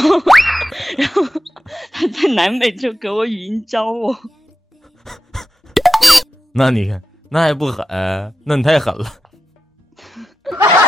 然后他在南美就给我语音教我。那你看，那还不狠？那你太狠了。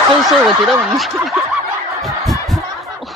所以，所以我觉得我们这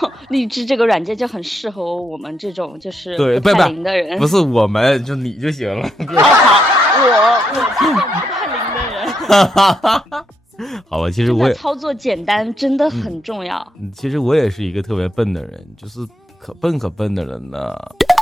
个 荔枝这个软件就很适合我们这种就是对不太灵的人。不是我们，就你就行了。好，我我这种不太灵的人。好吧，其实我也操作简单真的很重要。嗯其实我也是一个特别笨的人，就是可笨可笨的人呢。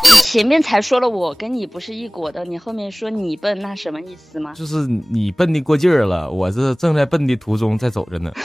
你前面才说了我跟你不是一国的，你后面说你笨，那什么意思吗？就是你笨的过劲儿了，我这正在笨的途中在走着呢。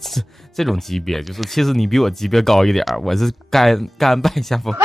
这这种级别，就是其实你比我级别高一点我是甘甘拜下风。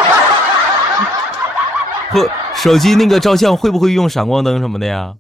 不，手机那个照相会不会用闪光灯什么的呀？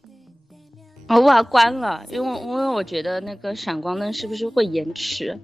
我把它关了，因为因为我觉得那个闪光灯是不是会延迟？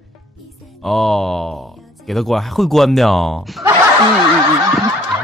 哦，给它关还会关的啊？嗯嗯嗯，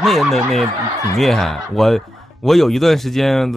那那那挺厉害。我我有一段时间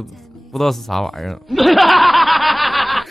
不知道是啥玩意儿。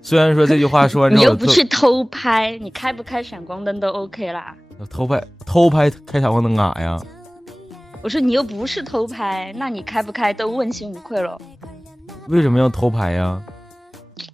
虽然说这句话说完之后，你又不去偷拍，你开不开闪光灯都 OK 啦。偷拍偷拍开闪光灯干啥呀？我说你又不是偷拍，那你开不开都问心无愧了。为什么要偷拍呀？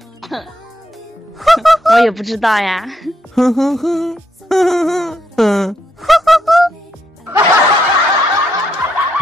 我也不知道呀。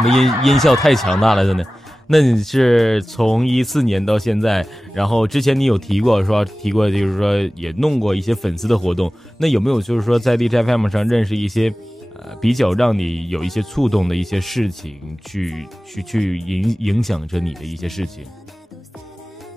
你音音效太强大了，真的。那你是从一四年到现在，然后之前你有提过说提过，就是说也弄过一些粉丝的活动。那有没有就是说在 DJ FM 上认识一些，呃，比较让你有一些触动的一些事情，去去去影影响着你的一些事情？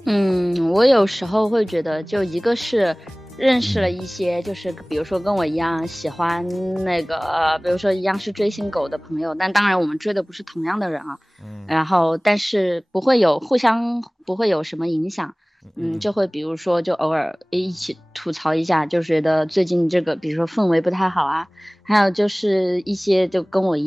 嗯，我有时候会觉得，就一个是。认识了一些，就是比如说跟我一样喜欢那个，比如说一样是追星狗的朋友，但当然我们追的不是同样的人啊。嗯。然后，但是不会有互相不会有什么影响。嗯，就会比如说，就偶尔一起吐槽一下，就觉得最近这个，比如说氛围不太好啊。还有就是一些就跟我一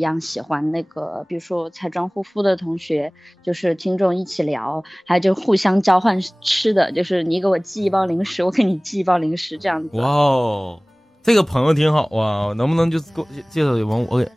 样喜欢那个，比如说彩妆护肤的同学，就是听众一起聊，还有就互相交换吃的，就是你给我寄一包零食，我给你寄一包零食，这样子。哇哦，这个朋友挺好啊，能不能就给我介绍一帮我给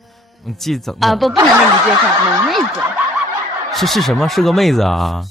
你寄怎么？啊不，不能给你介绍，萌妹子。是是什么？是个妹子啊。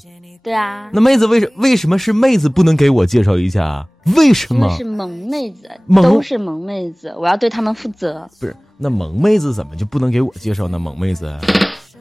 对啊，那妹子为什为什么是妹子不能给我介绍一下？为什么？是萌妹子，都是萌妹子，我要对他们负责。不是，那萌妹子怎么就不能给我介绍呢？萌妹子，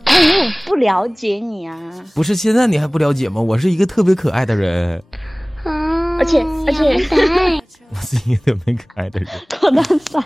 哎，因为我不了解你啊。不是，现在你还不了解吗？我是一个特别可爱的人，而且而且，我是一个特别可爱的人。可难烦。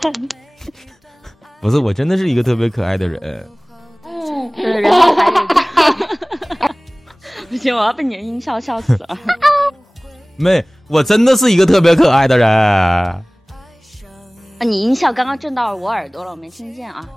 不是，我真的是一个特别可爱的人。嗯，然后还有。不行，我要被你的音效笑死了。妹，我真的是一个特别可爱的人。啊，你音效刚刚震到我耳朵了，我没听见啊。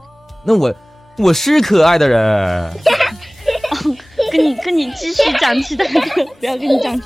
那我我是可爱的人。跟你跟你继续讲其他的，不要跟你讲。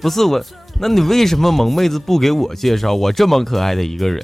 不是我，那你为什么萌妹子不给我介绍？我这么可爱的一个人。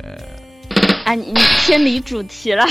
啊，你你偏离主题了。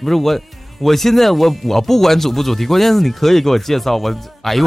不是我，我现在我我不管主不主题，关键是你可以给我介绍我。哎呦。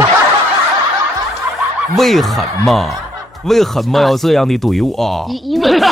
为什么？为什么要这样的怼我？因因为不是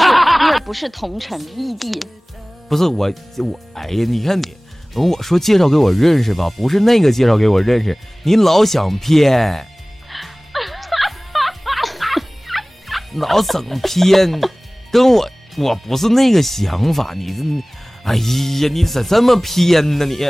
因为不是同城异地。不是我我哎呀，你看你，我说介绍给我认识吧，不是那个介绍给我认识，你老想偏，老整偏，跟我我不是那个想法，你这，哎呀，你咋这么偏呢你？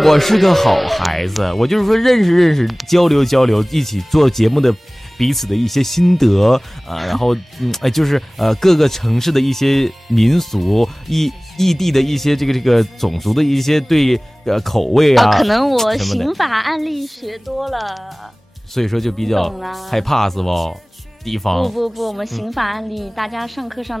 我是个好孩子，我就是说认识认识，交流交流，一起做节目的彼此的一些心得啊，然后嗯哎，就是呃各个城市的一些民俗，异异地的一些这个这个种族的一些对呃口味啊，可能我刑法案例学多了，所以说就比较害怕是不？地方。不不不，我们刑法案例，大家上课上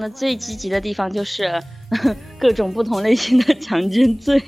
的最积极的地方就是 各种不同类型的强奸罪，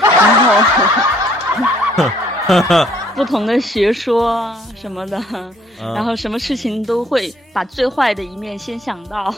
然后 不同的学说什么的，然后什么事情都会把最坏的一面先想到，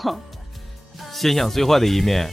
先想最坏的一面，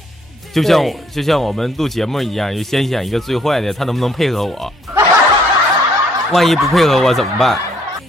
就像就像我们录节目一样，就先想一个最坏的，他能不能配合我？万一不配合我怎么办？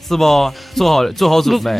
是不做好做好准备？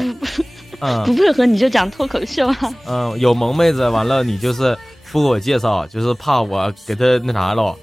嗯，不配合你就讲脱口秀啊。嗯，有萌妹子，完了你就是不给我介绍就是怕我给他那啥了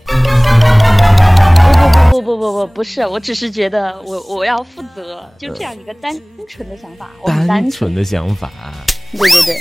不不不不不不不不是我只是觉得我我要负责就这样一个单纯的想法我单纯的想法对对对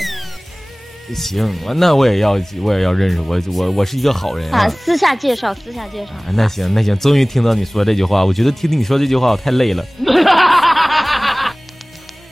行那我也要我也要认识我我我是一个好人啊私下介绍私下介绍啊那行那行终于听到你说这句话我觉得听听你说这句话我太累了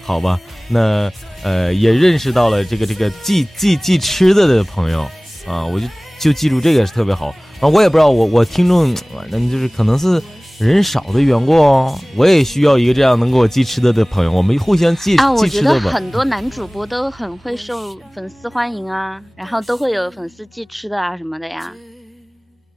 好吧那呃也认识到了这个这个寄寄寄吃的的朋友啊，我就就记住这个是特别好啊。我也不知道我我听众，反正就是可能是人少的缘故哦。我也需要一个这样能给我寄吃的的朋友，我们互相寄啊。我觉得很多男主播都很会受粉丝欢迎啊，然后都会有粉丝寄吃的啊什么的呀。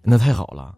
那太好了。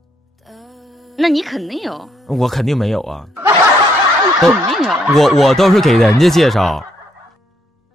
那你肯定有。我肯定没有啊。肯定有。我我倒是给人家介绍。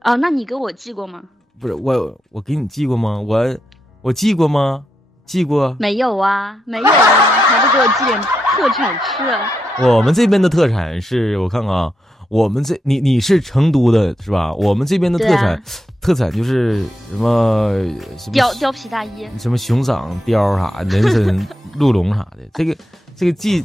哦，那你给我寄过吗？不是我，我给你寄过吗？我，我寄过吗？寄过？没有啊，没有啊，还不给我寄点特产吃？我们这边的特产是我看看啊，我们这你你是成都的是吧？我们这边的特产，特产就是什么什么貂貂皮大衣，什么熊掌、貂啥、人参、鹿茸啥的，这个这个寄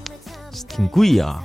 挺贵呀。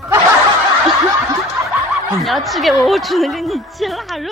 你要寄给我，我只能给你寄腊肉。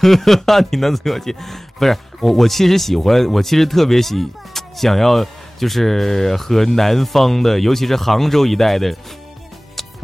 你能给我寄？不是我，我其实喜欢，我其实特别喜，想要就是和南方的，尤其是杭州一带的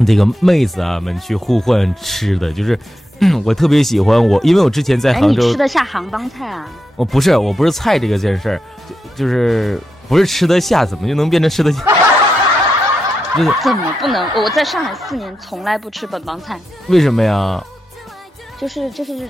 这个妹子啊们去互换吃的，就是 我特别喜欢我，因为我之前在杭州吃得下杭帮菜啊？我不是，我不是菜这个件事儿，就就是不是吃得下，怎么就能变成吃得下？怎么不能？我在上海四年，从来不吃本帮菜。为什么呀？就是就是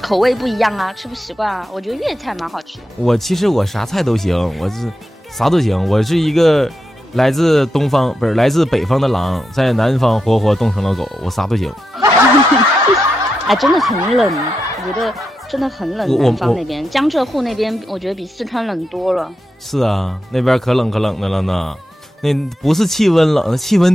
口味不一样啊，吃不习惯啊。我觉得粤菜蛮好吃的。我其实我啥菜都行，我是啥都行。我是一个来自东方不是来自北方的狼，在南方活活冻成了狗，我啥都行。哎，真的很冷，我觉得真的很冷。南方那边江浙沪那边，我觉得比四川冷多了。是啊，那边可冷可冷的了呢。那不是气温冷，气温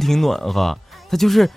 挺暖和，它就是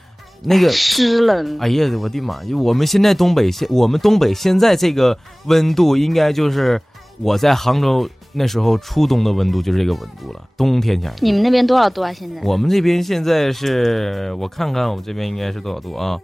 那个湿冷。哎呀，我的妈！就我们现在东北现，我们东北现在这个温度，应该就是我在杭州那时候初冬的温度，就是这个温度了。冬天前。你们那边多少度啊？现在？我们这边现在是我看看，我们这边应该是多少度啊？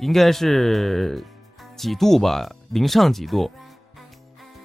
应该是几度吧？零上几度？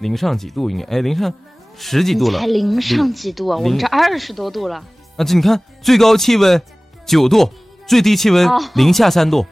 零上几度？应该哎，零上十几度了。才零上几度啊？我们这二十多度了。啊，这你看，最高气温九度，最低气温零下三度，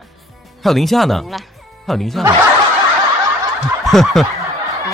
还有零下呢，还有零下呢。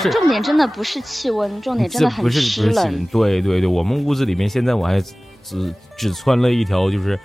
是重点真的不是气温，重点真的很湿冷。对对对，我们屋子里面现在我还只只穿了一条就是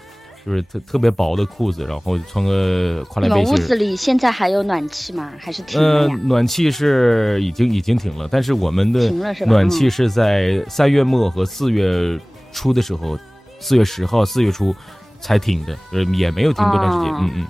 就是特特别薄的裤子，然后穿个跨栏背心。屋子里现在还有暖气吗？还是停了呀？暖气是已经已经停了，但是我们的暖气是在三月末和四月。出的时候，四月十号、四月初才停的，呃，也没有停多长时间。嗯嗯。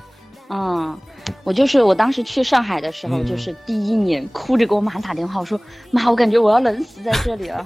嗯，我就是我当时去上海的时候，就是第一年，哭着给我妈打电话，我说妈，我感觉我要冷死在这里了。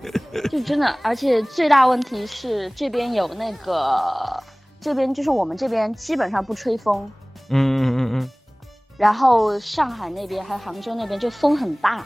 就真的，而且最大问题是这边有那个，这边就是我们这边基本上不吹风。嗯嗯嗯嗯。然后上海那边还有杭州那边就风很大。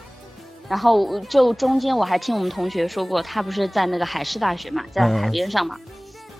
然后就中间我还听我们同学说过，他不是在那个海事大学嘛，在海边上嘛。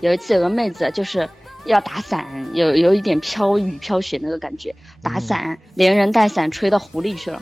有一次有个妹子就是要打伞，有有一点飘雨飘雪那个感觉，打伞连人带伞吹到湖里去了。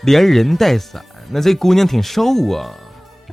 连人带伞，那这姑娘挺瘦啊。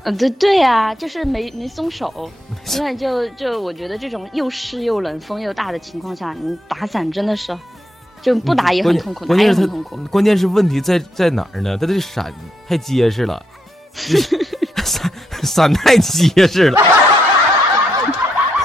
嗯，对对呀，就是没没松手。因为就就我觉得这种又湿又冷、风又大的情况下，你打伞真的是。就不打也很痛苦，关键是痛苦。关键是问题在在哪儿呢？他这伞太结实了，伞伞太结实了，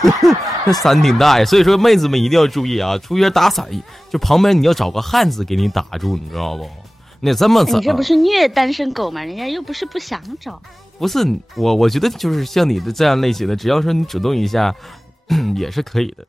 这伞挺大呀。所以说，妹子们一定要注意啊！出去打伞，就旁边你要找个汉子给你打住，你知道不？你这么你这不是虐单身狗吗？人家又不是不想找。不是我，我觉得就是像你的这样类型的，只要说你主动一下，也是可以的。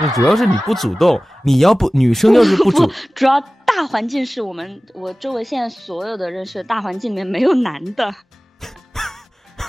那主要是你不主动，你要不女生要是不主，主要大环境是我们我周围现在所有的认识的大环境里面没有男的，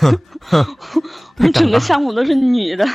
我们整个项目都是女的。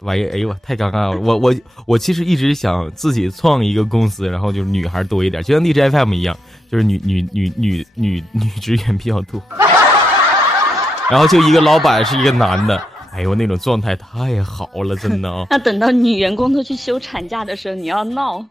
玩意，哎呦我太尴尬了！我我我其实一直想自己创一个公司，然后就是女孩多一点，就像 D J F M 一样，就是女女女女女女职员比较多，然后就一个老板是一个男的。哎呦，那种状态太好了，真的啊！那等到女员工都去休产假的时候，你要闹。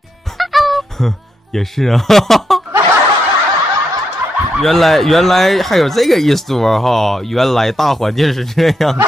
也是啊，原来原来还有这个一说哈，原来大环境是这样的。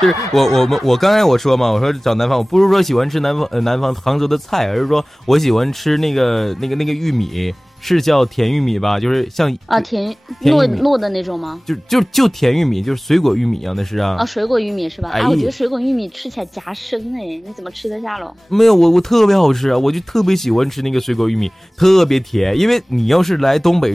就是我我们我刚才我说嘛，我说找南方，我不是说喜欢吃南方呃南方杭州的菜，而是说我喜欢吃那个那个那个玉米。是叫甜玉米吧？就是像啊甜糯糯的那种吗？就就就甜玉米，就是水果玉米一样的是啊。啊，水果玉米是吧？啊，我觉得水果玉米吃起来夹生哎，你怎么吃得下喽？没有，我我特别好吃啊，我就特别喜欢吃那个水果玉米，特别甜。因为你要是来东北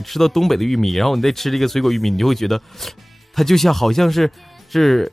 吃到东北的玉米，然后你再吃这个水果玉米，你就会觉得，它就像好像是是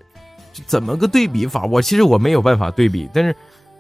怎么个对比法？我其实我没有办法对比，但是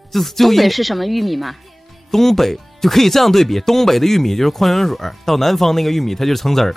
就就东北是什么玉米吗？东北。就可以这样对比，东北的玉米就是矿泉水，到南方那个玉米它就是橙汁儿。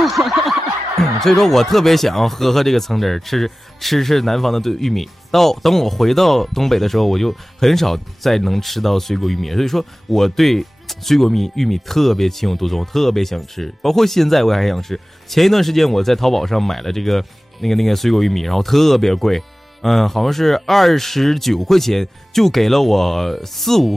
所以说我特别想喝喝这个橙汁儿，吃吃吃南方的对玉米。到等我回到东北的时候，我就很少再能吃到水果玉米。所以说我对水果米玉米特别情有独钟，特别想吃。包括现在我还想吃。前一段时间我在淘宝上买了这个那个那个水果玉米，然后特别贵，嗯，好像是二十九块钱就给了我四五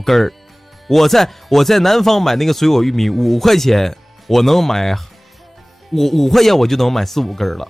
根儿。我在我在南方买那个水果玉米五块钱，我能买五五块钱我就能买四五根了。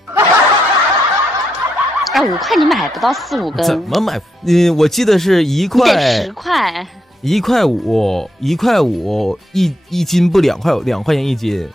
哎，五块你买不到四五根。怎么买？嗯，我记得是一块十块，一块五，一块五一一斤不两块两块钱一斤，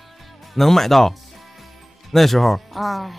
能买到。那时候啊，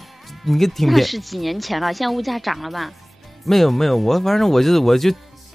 你给挺那是几年前了，现在物价涨了吧？没有没有，我反正我就我就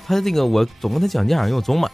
他这个我总跟他讲价，因为我总买，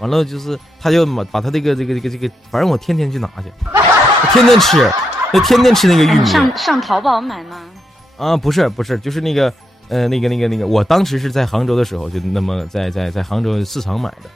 完了就是他就把把他这个这个这个这个，反正我天天去拿去，天天吃，就天天吃那个玉米。上上淘宝买吗？啊，不是不是，就是那个呃那个那个那个，我当时是在杭州的时候，就那么在在在杭州市场买的。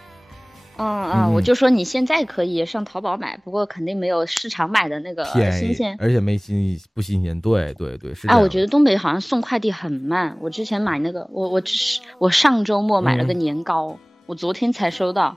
嗯嗯，我就说你现在可以上淘宝买，不过肯定没有市场买的那个新鲜，而且没新不新鲜。对对对，是。哎，我觉得东北好像送快递很慢。我之前买那个，我我只是我上周末买了个年糕，我昨天才收到，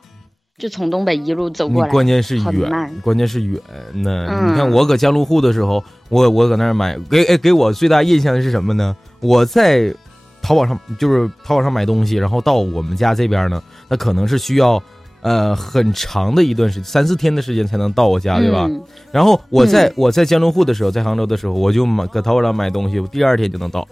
就从东北一路走过来。关键是远，关键是远。那你看我搁江路户的时候，我我搁那儿买，给哎给我最大印象的是什么呢？我在淘宝上就是淘宝上买东西，然后到我们家这边呢，那可能是需要。呃，很长的一段时间，三四天的时间才能到我家，对吧？然后我在我在江浙沪的时候，在杭州的时候，我就买搁淘宝上买东西，我第二天就能到。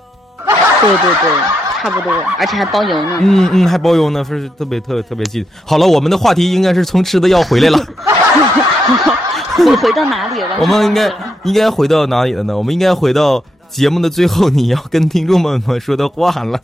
对对对，差不多，而且还包邮呢。嗯嗯，还包邮呢，是特别特特别近。好了，我们的话题应该是从吃的要回来了。我回到哪里了？我们应该应该回到哪里了呢？我们应该回到节目的最后，你要跟听众们们说的话了。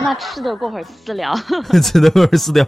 那吃的过会儿私聊，吃的过会儿私聊，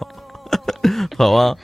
好啊，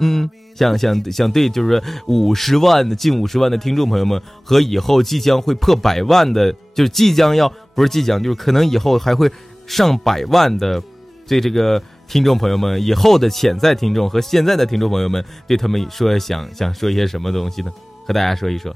嗯，想想想对，就是五十万的近五十万的听众朋友们和以后即将会破百万的，就是即将要不是即将，就是可能以后还会上百万的，对这个听众朋友们，以后的潜在听众和现在的听众朋友们，对他们说想想说一些什么东西呢？和大家说一说。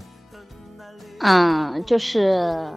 嗯，就是。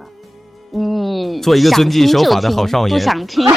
你做一个遵纪守法的好少爷，不想听。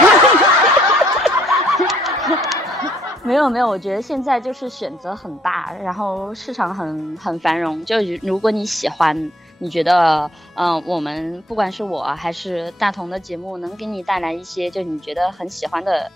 没有没有，我觉得现在就是选择很大，然后市场很很繁荣。就如果你喜欢，你觉得嗯，我们不管是我还是大同的节目，能给你带来一些就你觉得很喜欢的、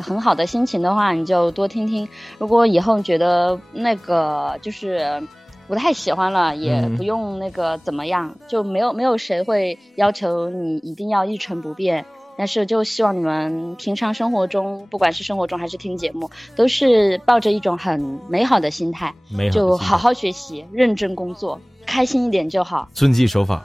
很好的心情的话，你就多听听。如果以后觉得那个就是。不太喜欢了，也不用那个怎么样，就没有没有谁会要求你一定要一成不变。但是就希望你们平常生活中，不管是生活中还是听节目，都是抱着一种很美好的心态，就好好学习，认真工作，开心一点就好。遵纪守法。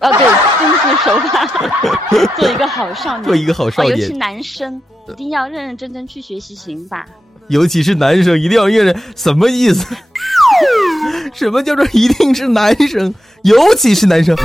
哦，对，遵纪守法，做一个好少年，做一个好少年。尤其男生一定要认认真真去学习刑法。尤其是男生一定要认认，什么意思？什么叫做一定是男生？尤其是男生，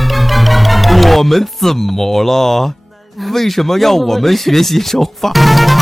我们怎么了？为什么要我们学习守法？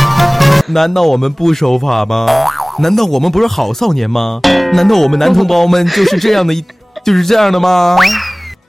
难道我们不守法吗？难道我们不是好少年吗？难道我们男同胞们就是这样的一，就是这样的吗？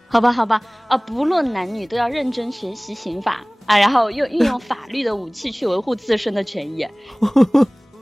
好吧，好吧，啊，不论男女都要认真学习刑法啊，然后用运用法律的武器去维护自身的权益。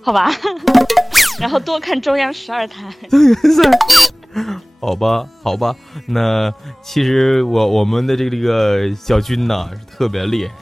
好吧，然后多看中央十二台。好吧，好吧，那其实我我们的这个这个小军呐是特别厉害，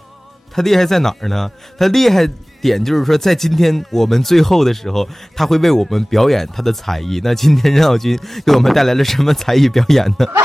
他厉害在哪儿呢？他厉害点就是说，在今天我们最后的时候，他会为我们表演他的才艺。那今天任小军给我们带来了什么才艺表演呢？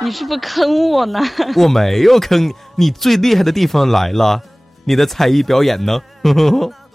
你是不是坑我呢？我没有坑你，你最厉害的地方来了。你的才艺表演呢？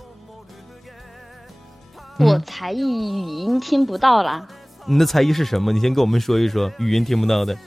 我才艺语音听不到啦。你的才艺是什么？你先跟我们说一说，语音听不到的。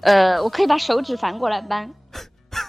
呃，我可以把手指反过来扳。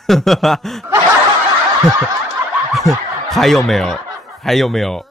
还有没有？还有没有？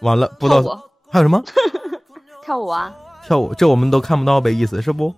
完了，不知道还有什么？跳舞啊！跳舞，这我们都看不到呗，意思是不？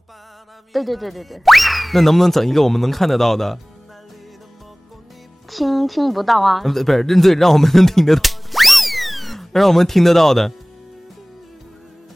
对对对对对。那能不能整一个我们能看得到的？听听不到啊？不不是认对，让我们能听得到，让我们听得到的。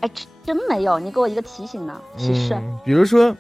哎，真没有，你给我一个提醒呢，提示。比如说，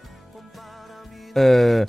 呃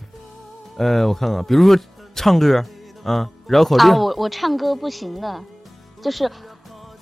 呃，我看看，比如说唱歌啊，绕口令。啊，我我唱歌不行的，就是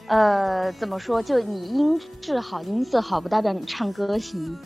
呃，怎么说？就你音质好，音色好，不代表你唱歌行。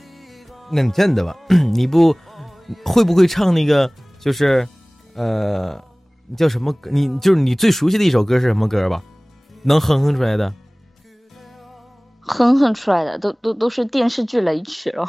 那你真的吧？你不？会不会唱那个？就是，呃，叫什么歌？你就是你最熟悉的一首歌是什么歌吧？能哼哼出来的？哼哼出来的，都都都是电视剧雷曲了。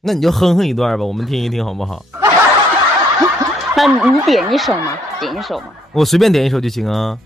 那你就哼哼一段吧，我们听一听好不好？那你点一首嘛，点一首嘛。我随便点一首就行啊。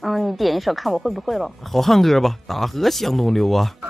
嗯，你点一首，看我会不会了。好汉歌吧，大河向东流啊。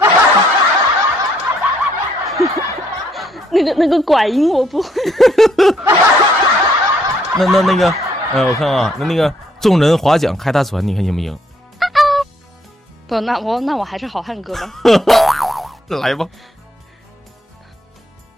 那个那个拐音我不会。那那那个，呃，我看啊，那那个众人划桨开大船，你看行不行？不，那我那我还是好汉歌吧。来吧。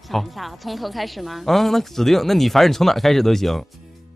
想一下啊，从头开始吗？啊，那指定，那你反正你从哪开始都行，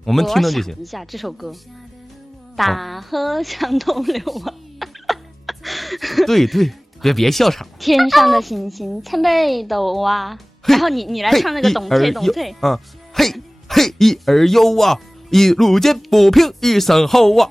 我们听到就行。一下这首歌，大河向东流啊。对对，别别笑场。天上的星星参北斗啊，然后你你来唱那个懂翠懂翠。嗯，嘿嘿一儿游啊，一路见不平一声吼啊。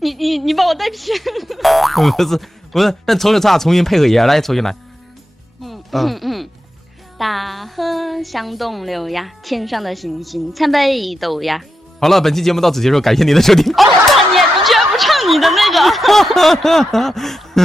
你你你把我带偏了。不是不是，那重新咱俩重新配合一下，来重新来。嗯嗯嗯。大河向东流呀，天上的星星参北斗呀。好了，本期节目到此结束，感谢您的收听。哦，你你居然不唱你的那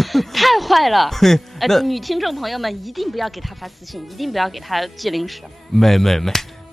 个，太坏了！呃，女听众朋友们一定不要给他发私信，一定不要给他寄零食。没没没，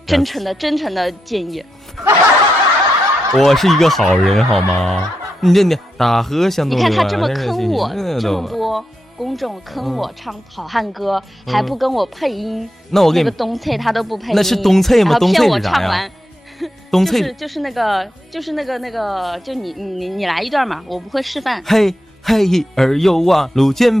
真诚的真诚的建议。我是一个好人，好吗？你这你大河向东流，你看他这么坑我，这么多。公众坑我唱好汉歌，还不跟我配音。那我给你个东翠他都不配音。那是东翠吗？东翠我唱完。东翠就是就是那个就是那个那个，就你你你你来一段嘛，我不会示范。嘿嘿儿游啊，路见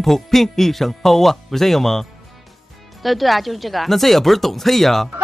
不平一声吼啊，不是这个吗？对对啊，就是这个。那这也不是董翠呀。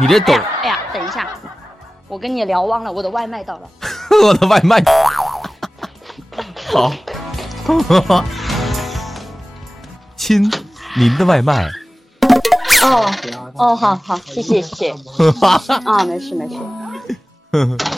你这抖？哎呀，等一下，我跟你聊忘了，我的外卖到了。我的外卖。好。亲，您的外卖。哦哦，好好，谢谢谢谢。啊，没事没事。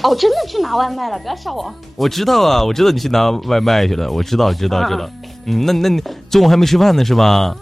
哦，真的去拿外卖了，不要笑我。我知道啊，我知道你去拿外卖去了，我知道知道知道。嗯，那那你中午还没吃饭呢是吧？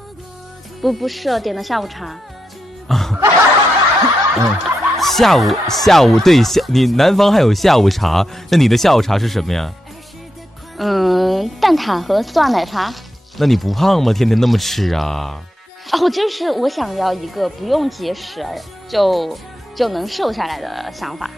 不不是，点的下午茶。啊。嗯，下午下午对下，你南方还有下午茶，那你的下午茶是什么呀？嗯，蛋挞和酸奶茶。那你不胖吗？天天那么吃啊？哦，就是我想要一个不用节食就就能瘦下来的想法。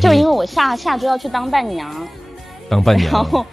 就因为我下下周要去当伴娘。当伴娘。然后，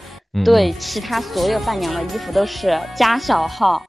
对其他所有伴娘的衣服都是加小号。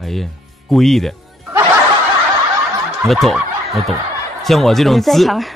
哎呀，故意的。我懂，我懂。像我这种资，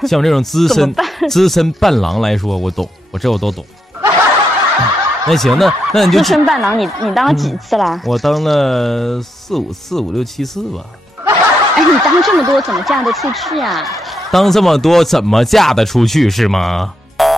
像我这种资深 资深伴郎来说，我懂，我这我都懂。那行，那那你就资深伴郎，你你当了几次啦？我当了四五四，五六七次吧。哎，你当这么多，怎么嫁得出去啊？当这么多，怎么嫁得出去是吗？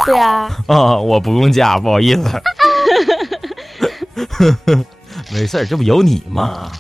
对啊。啊，我不用嫁，不好意思。没事这不有你吗？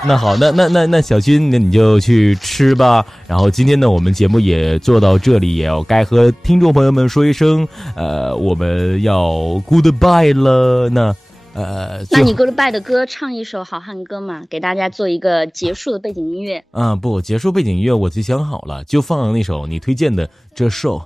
那好，那那那那小军，那你就去吃吧。然后今天呢，我们节目也做到这里，也要该和听众朋友们说一声，呃，我们要 goodbye 了。那呃，那你 goodbye 的歌唱一首好汉歌嘛，给大家做一个结束的背景音乐。嗯，不，结束背景音乐我就想好了，就放那首你推荐的这首，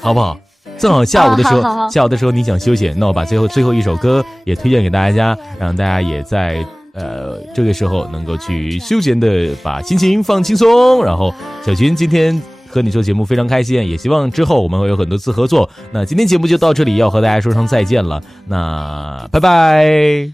好不好？正好下午的时候，下午的时候你想休息，那我把最后最后一首歌也推荐给大家，让大家也在呃这个时候能够去休闲的把心情放轻松。然后小军今天和你做节目非常开心，也希望之后我们会有很多次合作。那今天节目就到这里，要和大家说声再见了。那拜拜，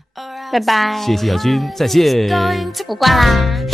拜拜，谢谢小军，再见，我挂啦，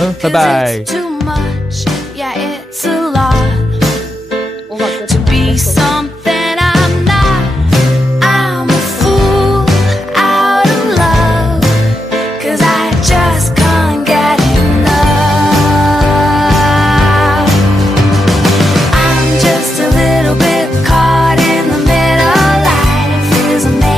嗯，拜拜。show